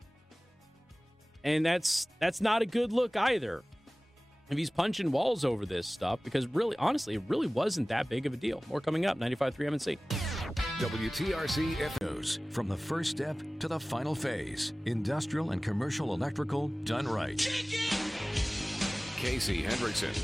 and that's that's not a good look either. If he's punching walls over this stuff, because really, honestly, it really wasn't that big of a deal. More coming up, 95.3 MNC. WTRC News from the first step to the final phase. Industrial and commercial electrical done right. Casey Hendrickson.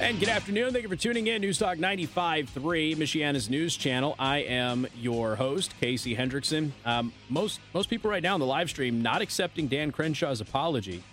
And good afternoon. Thank you for tuning in. News Talk 95.3, Michiana's news channel. I am your host, Casey Hendrickson. Um, most most people right now in the live stream not accepting Dan Crenshaw's apology.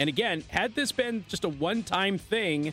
And again, had this been just a one-time thing,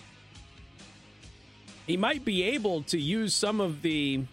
he might be able to use some of the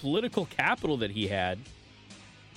political capital that he had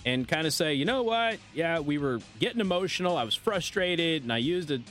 and kind of say, you know what? Yeah, we were getting emotional. I was frustrated, and I used a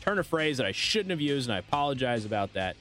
turn of phrase that I shouldn't have used, and I apologize about that.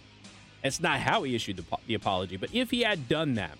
It's not how he issued the, the apology, but if he had done that,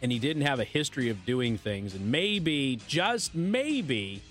and he didn't have a history of doing things, and maybe, just maybe,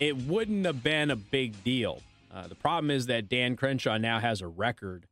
it wouldn't have been a big deal. Uh, the problem is that Dan Crenshaw now has a record,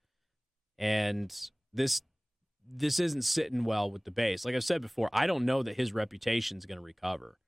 and this this isn't sitting well with the base. Like I've said before, I don't know that his reputation is going to recover.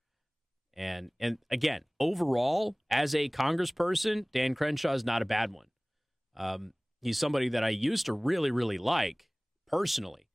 And and again, overall, as a congressperson, Dan Crenshaw is not a bad one. Um, he's somebody that I used to really, really like personally,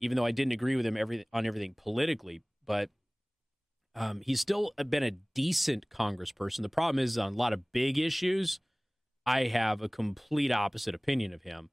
even though I didn't agree with him every, on everything politically. But um, he's still been a decent congressperson. The problem is on a lot of big issues, I have a complete opposite opinion of him.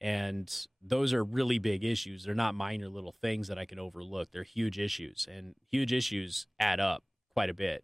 And those are really big issues. They're not minor little things that I can overlook. They're huge issues, and huge issues add up quite a bit.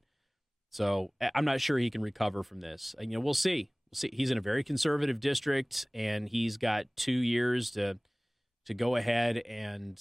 So I'm not sure he can recover from this. And, you know, we'll see. We'll see. He's in a very conservative district, and he's got two years to to go ahead and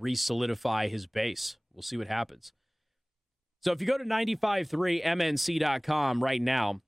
re-solidify his base. We'll see what happens. So if you go to 953mnc.com right now,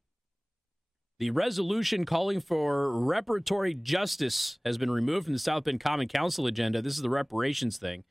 the resolution calling for reparatory justice has been removed from the South Bend Common Council agenda. This is the reparations thing.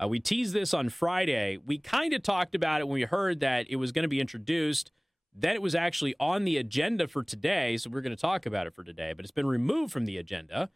Uh, we teased this on Friday. We kind of talked about it when we heard that it was going to be introduced. Then it was actually on the agenda for today, so we're going to talk about it for today, but it's been removed from the agenda.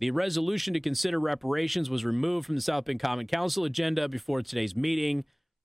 The resolution to consider reparations was removed from the South Bend Common Council agenda before today's meeting.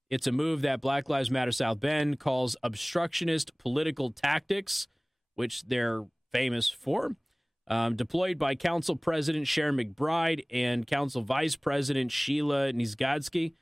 It's a move that Black Lives Matter South Bend calls obstructionist political tactics, which they're famous for um, deployed by Council President Sharon McBride and Council Vice President Sheila Niezgodski.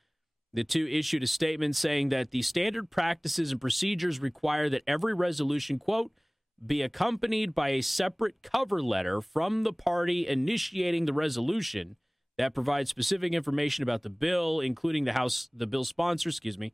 The two issued a statement saying that the standard practices and procedures require that every resolution, quote, be accompanied by a separate cover letter from the party initiating the resolution that provides specific information about the bill, including the House, the bill sponsor, excuse me,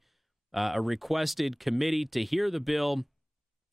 uh, a requested committee to hear the bill,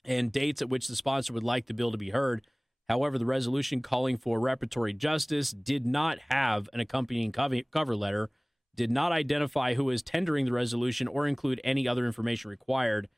and dates at which the sponsor would like the bill to be heard. However, the resolution calling for reparatory justice did not have an accompanying cover letter, did not identify who is tendering the resolution, or include any other information required.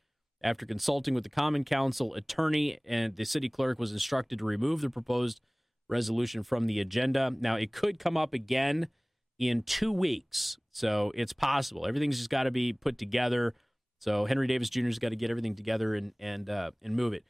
After consulting with the Common Council attorney and the city clerk was instructed to remove the proposed resolution from the agenda. Now, it could come up again in two weeks. So it's possible. Everything's just got to be put together. So Henry Davis Jr. has got to get everything together and and uh, and move it.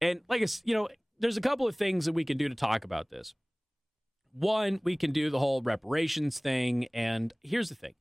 And like I, you know, there's a couple of things that we can do to talk about this. One, we can do the whole reparations thing. And here's the thing: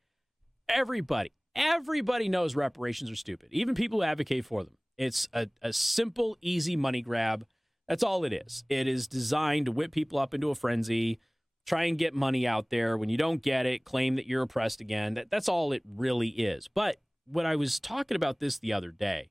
everybody, everybody knows reparations are stupid. Even people who advocate for them. It's a, a simple, easy money grab. That's all it is. It is designed to whip people up into a frenzy, try and get money out there. When you don't get it, claim that you're oppressed again. That, that's all it really is. But when I was talking about this the other day,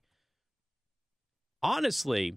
honestly,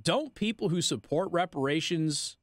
don't people who support reparations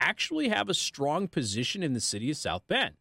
actually have a strong position in the city of South Bend?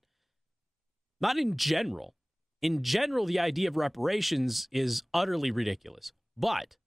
Not in general. In general, the idea of reparations is utterly ridiculous. But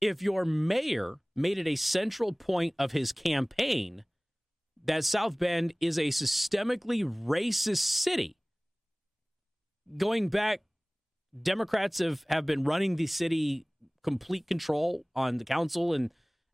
if your mayor made it a central point of his campaign that South Bend is a systemically racist city, going back, Democrats have, have been running the city complete control on the council and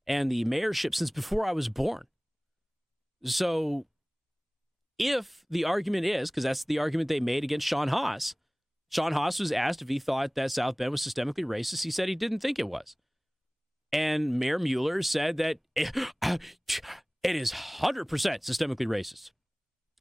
and the mayorship since before I was born. So if the argument is, because that's the argument they made against Sean Haas, Sean Haas was asked if he thought that South Bend was systemically racist. He said he didn't think it was. And Mayor Mueller said that it, it is 100% systemically racist.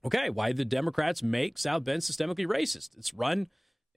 Okay, why the Democrats make South Bend systemically racist? It's run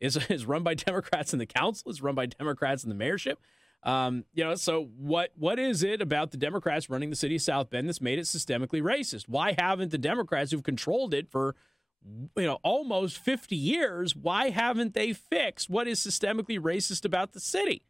is is run by Democrats in the council. It's run by Democrats in the mayorship. Um, you know, so what what is it about the Democrats running the city of South Bend that's made it systemically racist? Why haven't the Democrats who've controlled it for you know almost 50 years, why haven't they fixed what is systemically racist about the city?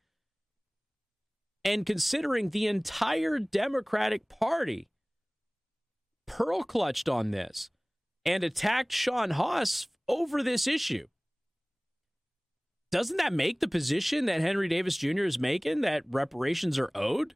And considering the entire Democratic Party pearl clutched on this and attacked Sean Haas over this issue doesn't that make the position that Henry Davis Jr. is making that reparations are owed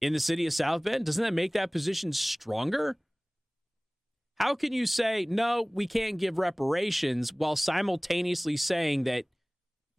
in the city of South Bend? Doesn't that make that position stronger? How can you say, no, we can't give reparations while simultaneously saying that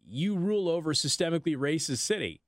you rule over a systemically racist city?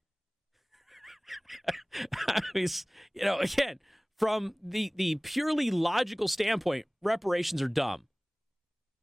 I mean, you know, again, from the, the purely logical standpoint, reparations are dumb.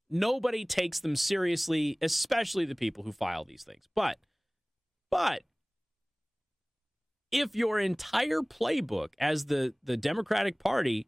Nobody takes them seriously, especially the people who file these things. But, but if your entire playbook as the, the Democratic Party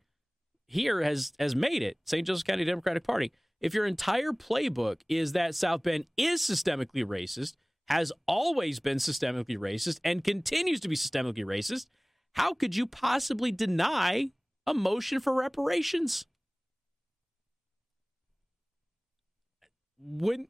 here has, has made it, St. Joseph County Democratic Party, if your entire playbook is that South Bend is systemically racist, has always been systemically racist, and continues to be systemically racist, how could you possibly deny a motion for reparations? wouldn't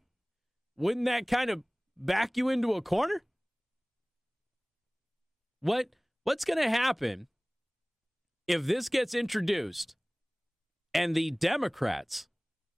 wouldn't that kind of back you into a corner? What what's going to happen if this gets introduced and the Democrats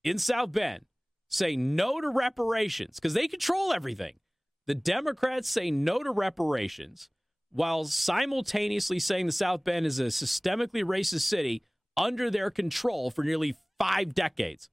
in South Bend say no to reparations because they control everything. The Democrats say no to reparations while simultaneously saying the South Bend is a systemically racist city under their control for nearly 5 decades.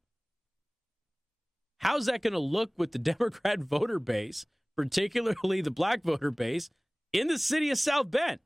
How's that going to look with the Democrat voter base, particularly the black voter base, in the city of South Bend?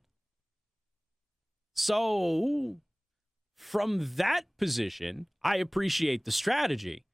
So, from that position, I appreciate the strategy.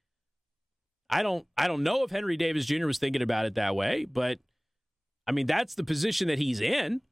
I don't I don't know if Henry Davis Jr. was thinking about it that way, but I mean that's the position that he's in.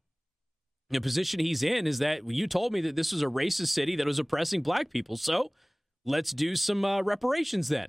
The position he's in is that you told me that this was a racist city that was oppressing black people. So, let's do some uh, reparations then.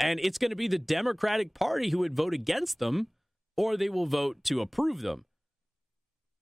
And it's going to be the Democratic Party who would vote against them or they will vote to approve them.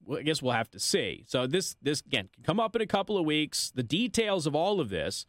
Well, I guess we'll have to see. So this this again can come up in a couple of weeks. The details of all of this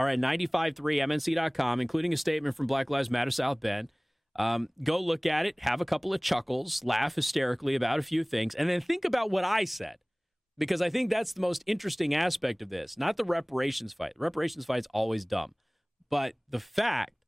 are at 953mnc.com, including a statement from Black Lives Matter South Bend. Um, go look at it, have a couple of chuckles, laugh hysterically about a few things, and then think about what I said. Because I think that's the most interesting aspect of this, not the reparations fight. The reparations fight is always dumb. But the fact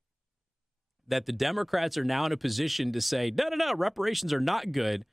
that the Democrats are now in a position to say, no, no, no, reparations are not good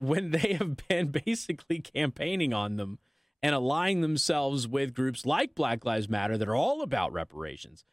when they have been basically campaigning on them and aligning themselves with groups like Black Lives Matter that are all about reparations.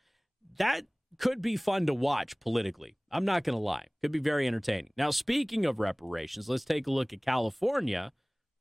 That could be fun to watch politically. I'm not going to lie. Could be very entertaining. Now, speaking of reparations, let's take a look at California,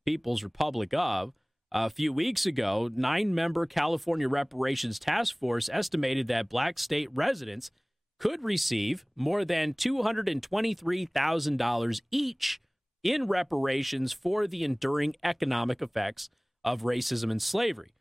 People's Republic of. A few weeks ago, nine member California Reparations Task Force estimated that black state residents could receive more than $223,000 each in reparations for the enduring economic effects of racism and slavery.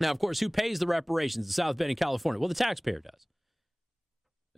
Now, of course, who pays the reparations in South Bend in California? Well, the taxpayer does.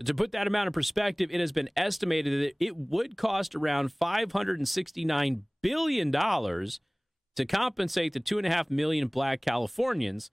To put that amount in perspective, it has been estimated that it would cost around $569 billion to compensate the 2.5 million black Californians.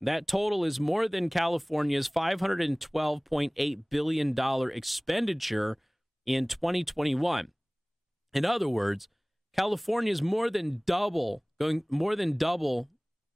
That total is more than California's $512.8 billion expenditure in 2021. In other words, California is more than double going more than double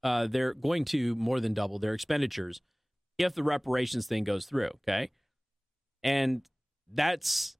uh, they're going to more than double their expenditures if the reparations thing goes through. Okay. And that's,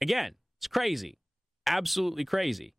again, it's crazy. Absolutely crazy.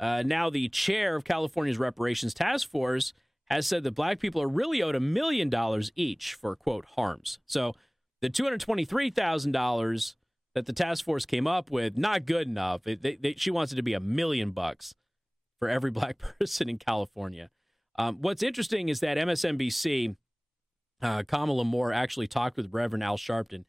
Uh, now, the chair of California's reparations task force has said that black people are really owed a million dollars each for, quote, harms. So the $223,000 that the task force came up with, not good enough. It, they, they, she wants it to be a million bucks for every black person in California. Um, what's interesting is that MSNBC, uh, Kamala Moore actually talked with Reverend Al Sharpton.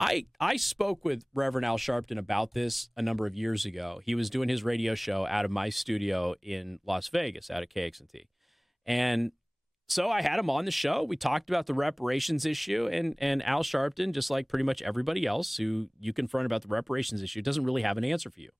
I I spoke with Reverend Al Sharpton about this a number of years ago. He was doing his radio show out of my studio in Las Vegas, out of KXNT, and so I had him on the show. We talked about the reparations issue, and and Al Sharpton, just like pretty much everybody else who you confront about the reparations issue, doesn't really have an answer for you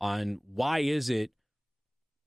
on why is it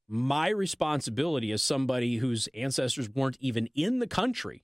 my responsibility as somebody whose ancestors weren't even in the country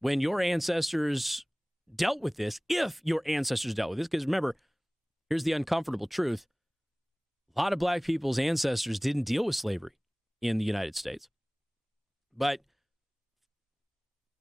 when your ancestors dealt with this, if your ancestors dealt with this, because remember, here's the uncomfortable truth a lot of black people's ancestors didn't deal with slavery in the United States. But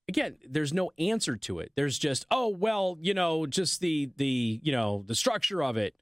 again, there's no answer to it. There's just, oh well, you know, just the the you know the structure of it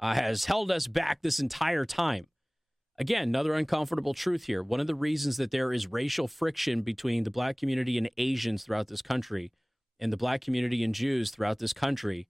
uh, has held us back this entire time. Again, another uncomfortable truth here. One of the reasons that there is racial friction between the black community and Asians throughout this country and the black community and Jews throughout this country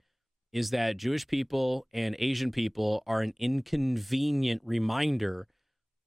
is that Jewish people and Asian people are an inconvenient reminder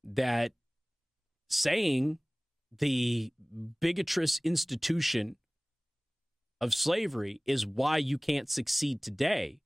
that saying the bigotrous institution of slavery is why you can't succeed today.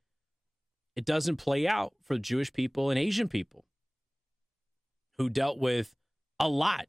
It doesn't play out for Jewish people and Asian people who dealt with a lot.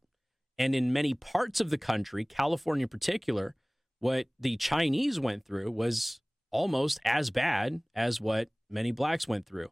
And in many parts of the country, California in particular, what the Chinese went through was almost as bad as what many blacks went through.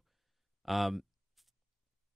Um,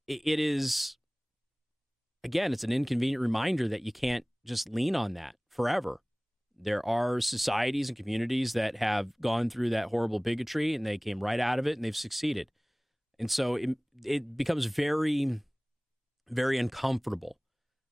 it, it is, again, it's an inconvenient reminder that you can't just lean on that forever. There are societies and communities that have gone through that horrible bigotry and they came right out of it and they've succeeded. And so it, it becomes very very uncomfortable.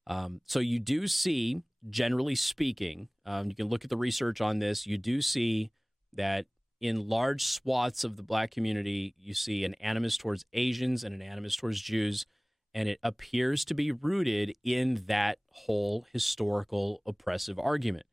Um, so you do see, generally speaking, um, you can look at the research on this. You do see that in large swaths of the black community, you see an animus towards Asians and an animus towards Jews, and it appears to be rooted in that whole historical oppressive argument.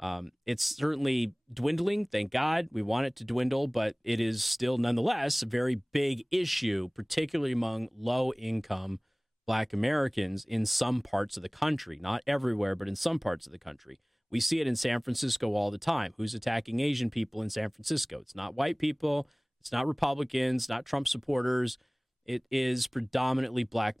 Um, it's certainly dwindling, thank God. We want it to dwindle, but it is still nonetheless a very big issue, particularly among low income black Americans in some parts of the country, not everywhere, but in some parts of the country. We see it in San Francisco all the time. Who's attacking Asian people in San Francisco? It's not white people, it's not Republicans, not Trump supporters. It is predominantly black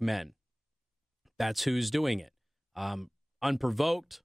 men. That's who's doing it. Um, unprovoked,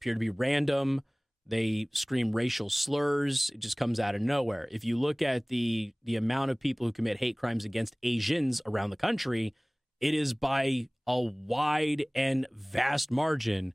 appear to be random. They scream racial slurs. It just comes out of nowhere. If you look at the the amount of people who commit hate crimes against Asians around the country, it is by a wide and vast margin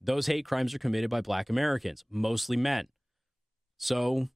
those hate crimes are committed by black Americans, mostly men. So,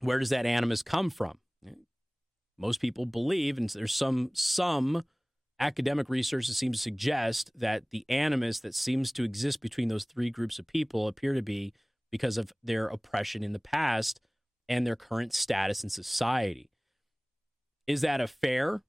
where does that animus come from? Most people believe, and there's some some academic research that seems to suggest that the animus that seems to exist between those three groups of people appear to be because of their oppression in the past and their current status in society. Is that a fair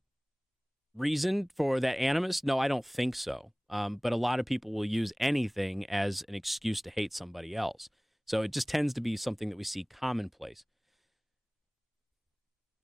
reason for that animus? No, I don't think so. Um, but a lot of people will use anything as an excuse to hate somebody else. So it just tends to be something that we see commonplace.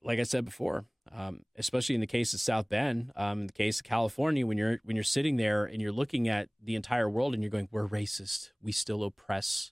Like I said before, um, especially in the case of South Bend, um, in the case of California, when you're when you're sitting there and you're looking at the entire world and you're going, "We're racist. We still oppress,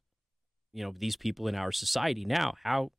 you know, these people in our society." Now, how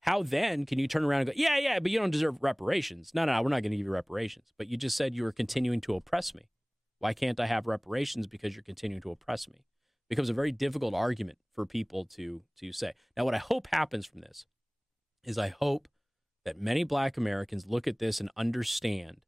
how then can you turn around and go, "Yeah, yeah, but you don't deserve reparations"? No, no, we're not going to give you reparations. But you just said you were continuing to oppress me. Why can't I have reparations because you're continuing to oppress me? Becomes a very difficult argument for people to to say. Now, what I hope happens from this is I hope that many black Americans look at this and understand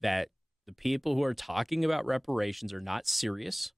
that the people who are talking about reparations are not serious.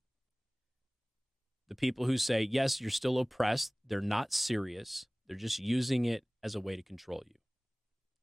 The people who say, yes, you're still oppressed, they're not serious. They're just using it as a way to control you.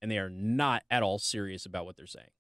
And they are not at all serious about what they're saying.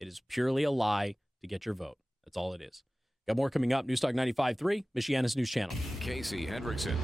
It is purely a lie to get your vote. That's all it is. Got more coming up. Newstalk 95.3, Michiana's news channel. Casey Hendrickson.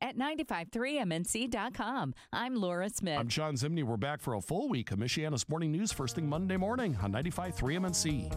At 953mnc.com. I'm Laura Smith. I'm John Zimney. We're back for a full week of Michiana's morning news first thing Monday morning on 95.3 MNC.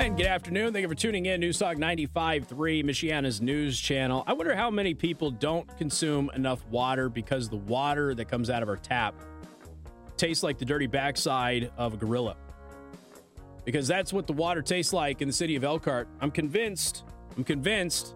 And good afternoon. Thank you for tuning in. News Talk 95.3, Michiana's news channel. I wonder how many people don't consume enough water because the water that comes out of our tap tastes like the dirty backside of a gorilla. Because that's what the water tastes like in the city of Elkhart. I'm convinced, I'm convinced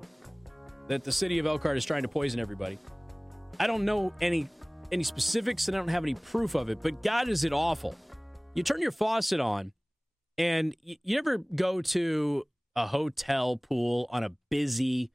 that the city of Elkhart is trying to poison everybody. I don't know any any specifics and I don't have any proof of it, but God is it awful. You turn your faucet on and you, ever go to a hotel pool on a busy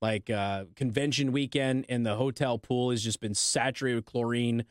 like uh, convention weekend and the hotel pool has just been saturated with chlorine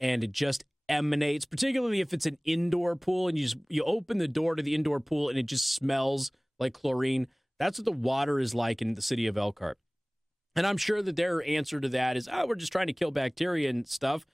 and it just emanates particularly if it's an indoor pool and you just you open the door to the indoor pool and it just smells like chlorine that's what the water is like in the city of elkhart. And i'm sure that their answer to that is oh we're just trying to kill bacteria and stuff.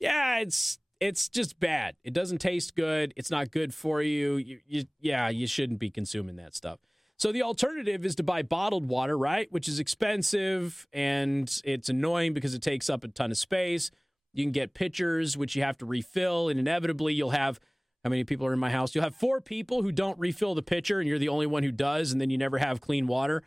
Yeah it's it's just bad. It doesn't taste good. It's not good for you. you, you yeah you shouldn't be consuming that stuff. So the alternative is to buy bottled water right which is expensive and it's annoying because it takes up a ton of space you can get pitchers, which you have to refill, and inevitably you'll have how many people are in my house? You'll have four people who don't refill the pitcher, and you're the only one who does, and then you never have clean water.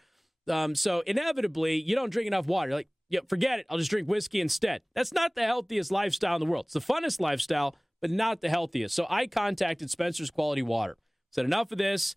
Um, so inevitably, you don't drink enough water. You're like, yeah, forget it. I'll just drink whiskey instead. That's not the healthiest lifestyle in the world. It's the funnest lifestyle, but not the healthiest. So I contacted Spencer's Quality Water. Said enough of this.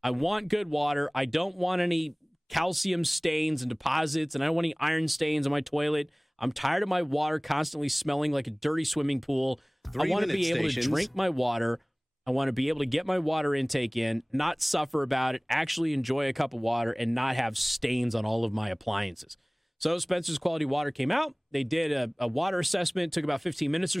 I want good water. I don't want any calcium stains and deposits, and I don't want any iron stains on my toilet. I'm tired of my water constantly smelling like a dirty swimming pool. Three I want to be minute able stations. to drink my water. I want to be able to get my water intake in, not suffer about it, actually enjoy a cup of water, and not have stains on all of my appliances. So Spencer's Quality Water came out. They did a, a water assessment, took about 15 minutes or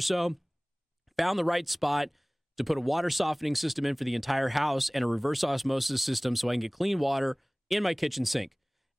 so, found the right spot to put a water softening system in for the entire house and a reverse osmosis system so I can get clean water in my kitchen sink.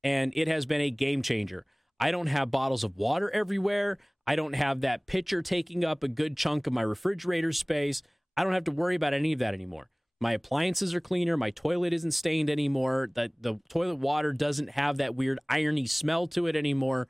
And it has been a game changer. I don't have bottles of water everywhere. I don't have that pitcher taking up a good chunk of my refrigerator space. I don't have to worry about any of that anymore. My appliances are cleaner. My toilet isn't stained anymore. The, the toilet water doesn't have that weird irony smell to it anymore.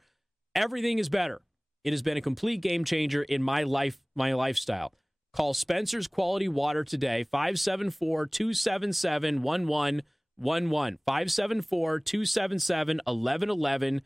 Everything is better. It has been a complete game changer in my life, my lifestyle. Call Spencer's Quality Water today, 574 277 1111. 574 277 1111.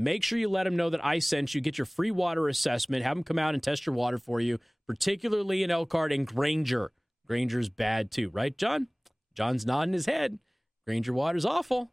Make sure you let them know that I sent you. Get your free water assessment. Have them come out and test your water for you, particularly in Elkhart and Granger. Granger's bad too, right, John? John's nodding his head. Granger water's awful,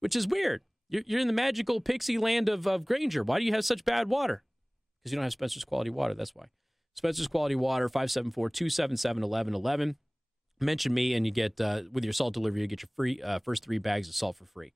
which is weird. You're, you're in the magical pixie land of, of Granger. Why do you have such bad water? Because you don't have Spencer's Quality Water. That's why. Spencer's Quality Water, 574 277 1111. Mention me, and you get, uh, with your salt delivery, you get your free uh, first three bags of salt for free.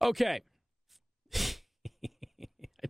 Okay.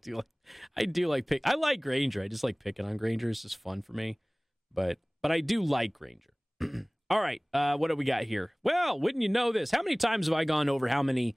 Do like I do like pick I like Granger. I just like picking on Granger. It's just fun for me. But but I do like Granger. All right, uh, what do we got here? Well, wouldn't you know this? How many times have I gone over how many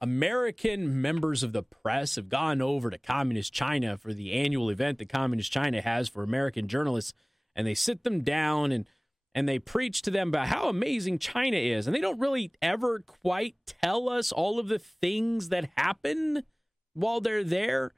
American members of the press have gone over to Communist China for the annual event that Communist China has for American journalists, and they sit them down and and they preach to them about how amazing China is, and they don't really ever quite tell us all of the things that happen while they're there.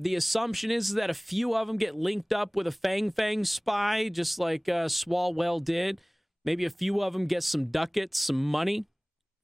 The assumption is that a few of them get linked up with a Fang Fang spy, just like uh, Swalwell did. Maybe a few of them get some ducats, some money,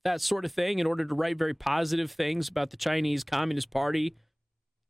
that sort of thing, in order to write very positive things about the Chinese Communist Party.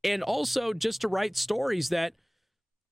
And also just to write stories that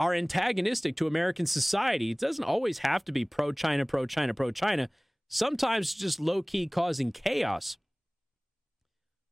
are antagonistic to American society. It doesn't always have to be pro China, pro China, pro China. Sometimes just low key causing chaos.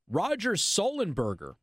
Roger Sollenberger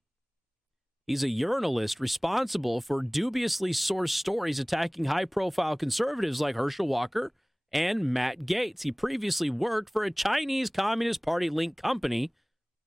He's a journalist responsible for dubiously sourced stories attacking high profile conservatives like Herschel Walker and Matt Gaetz. He previously worked for a Chinese Communist Party linked company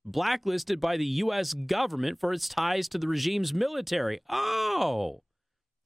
blacklisted by the U.S. government for its ties to the regime's military. Oh,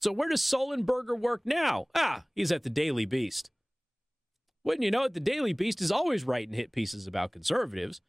so where does Sollenberger work now? Ah, he's at the Daily Beast. Wouldn't you know it? The Daily Beast is always writing hit pieces about conservatives.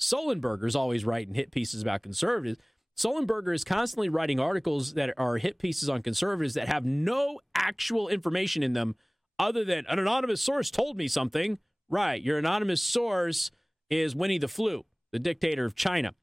Sollenberger's always writing hit pieces about conservatives. Sollenberger is constantly writing articles that are hit pieces on conservatives that have no actual information in them other than an anonymous source told me something. Right. Your anonymous source is Winnie the Flu, the dictator of China.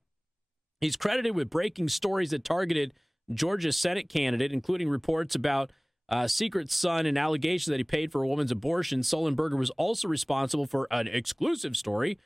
He's credited with breaking stories that targeted Georgia's Senate candidate, including reports about uh, Secret Son and allegations that he paid for a woman's abortion. Sollenberger was also responsible for an exclusive story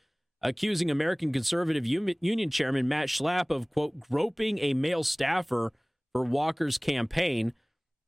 accusing American Conservative Union Chairman Matt Schlapp of, quote, groping a male staffer for Walker's campaign.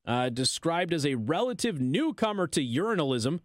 Uh, described as a relative newcomer to urinalism,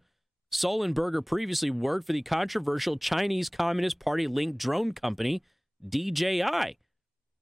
Sollenberger previously worked for the controversial Chinese Communist Party linked drone company, DJI.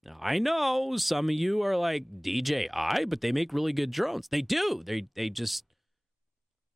Now, I know some of you are like DJI, but they make really good drones. They do. They they just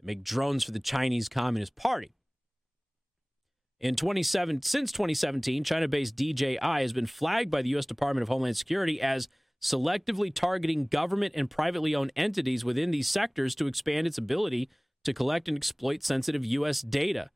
make drones for the Chinese Communist Party. In 27, since 2017, China-based DJI has been flagged by the U.S. Department of Homeland Security as selectively targeting government and privately owned entities within these sectors to expand its ability to collect and exploit sensitive U.S. data.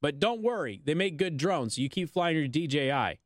But don't worry, they make good drones, so you keep flying your DJI.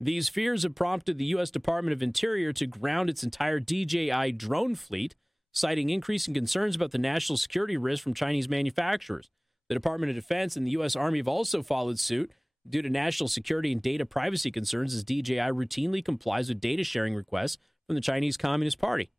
These fears have prompted the U.S. Department of Interior to ground its entire DJI drone fleet, citing increasing concerns about the national security risk from Chinese manufacturers. The Department of Defense and the U.S. Army have also followed suit due to national security and data privacy concerns as DJI routinely complies with data sharing requests from the Chinese Communist Party.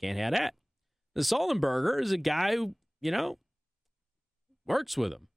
Can't have that. The Sollenberger is a guy who, you know, works with them,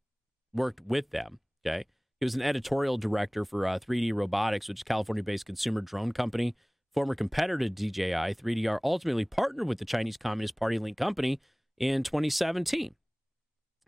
worked with them. Okay. He was an editorial director for uh, 3D Robotics, which is a California based consumer drone company. Former competitor to DJI, 3DR ultimately partnered with the Chinese Communist Party linked company in 2017.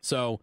So,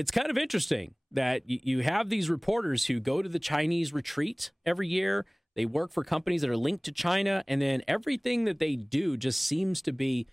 it's kind of interesting that you have these reporters who go to the Chinese retreat every year. They work for companies that are linked to China, and then everything that they do just seems to be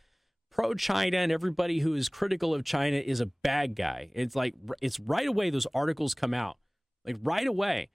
pro China, and everybody who is critical of China is a bad guy. It's like it's right away those articles come out, like right away.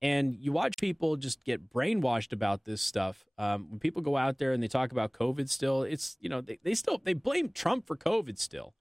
And you watch people just get brainwashed about this stuff. Um, when people go out there and they talk about COVID still, it's, you know, they, they still, they blame Trump for COVID still.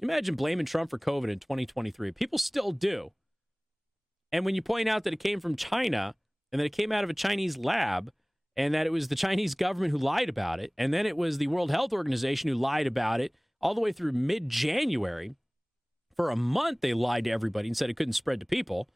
Imagine blaming Trump for COVID in 2023. People still do. And when you point out that it came from China and that it came out of a Chinese lab and that it was the Chinese government who lied about it, and then it was the World Health Organization who lied about it all the way through mid January. For a month, they lied to everybody and said it couldn't spread to people.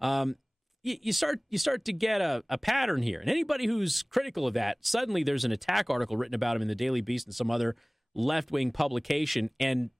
Um, you, you, start you start to get a, a pattern here, and anybody who's critical of that, suddenly there's an attack article written about him in the Daily Beast and some other left wing publication, and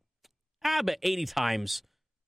ah, but 80 times,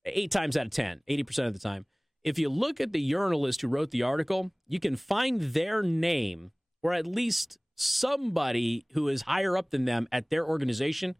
eight times out of 10, 80% of the time, if you look at the journalist who wrote the article, you can find their name or at least somebody who is higher up than them at their organization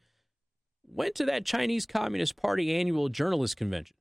went to that Chinese Communist Party annual journalist convention.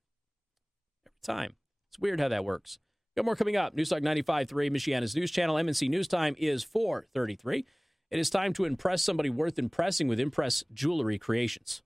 Every time. It's weird how that works. Got more coming up. Newstalk 95.3, Michiana's news channel. MNC News Time is 433. It is time to impress somebody worth impressing with Impress Jewelry Creations.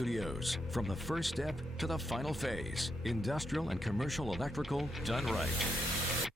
Studios from the first step to the final phase. Industrial and commercial electrical done right.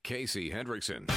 Casey Hendrickson.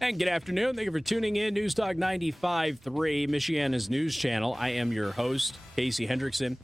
And good afternoon. Thank you for tuning in. News Talk 95.3, Michiana's news channel. I am your host, Casey Hendrickson.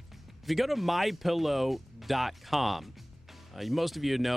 If you go to mypillow.com, uh, most of you know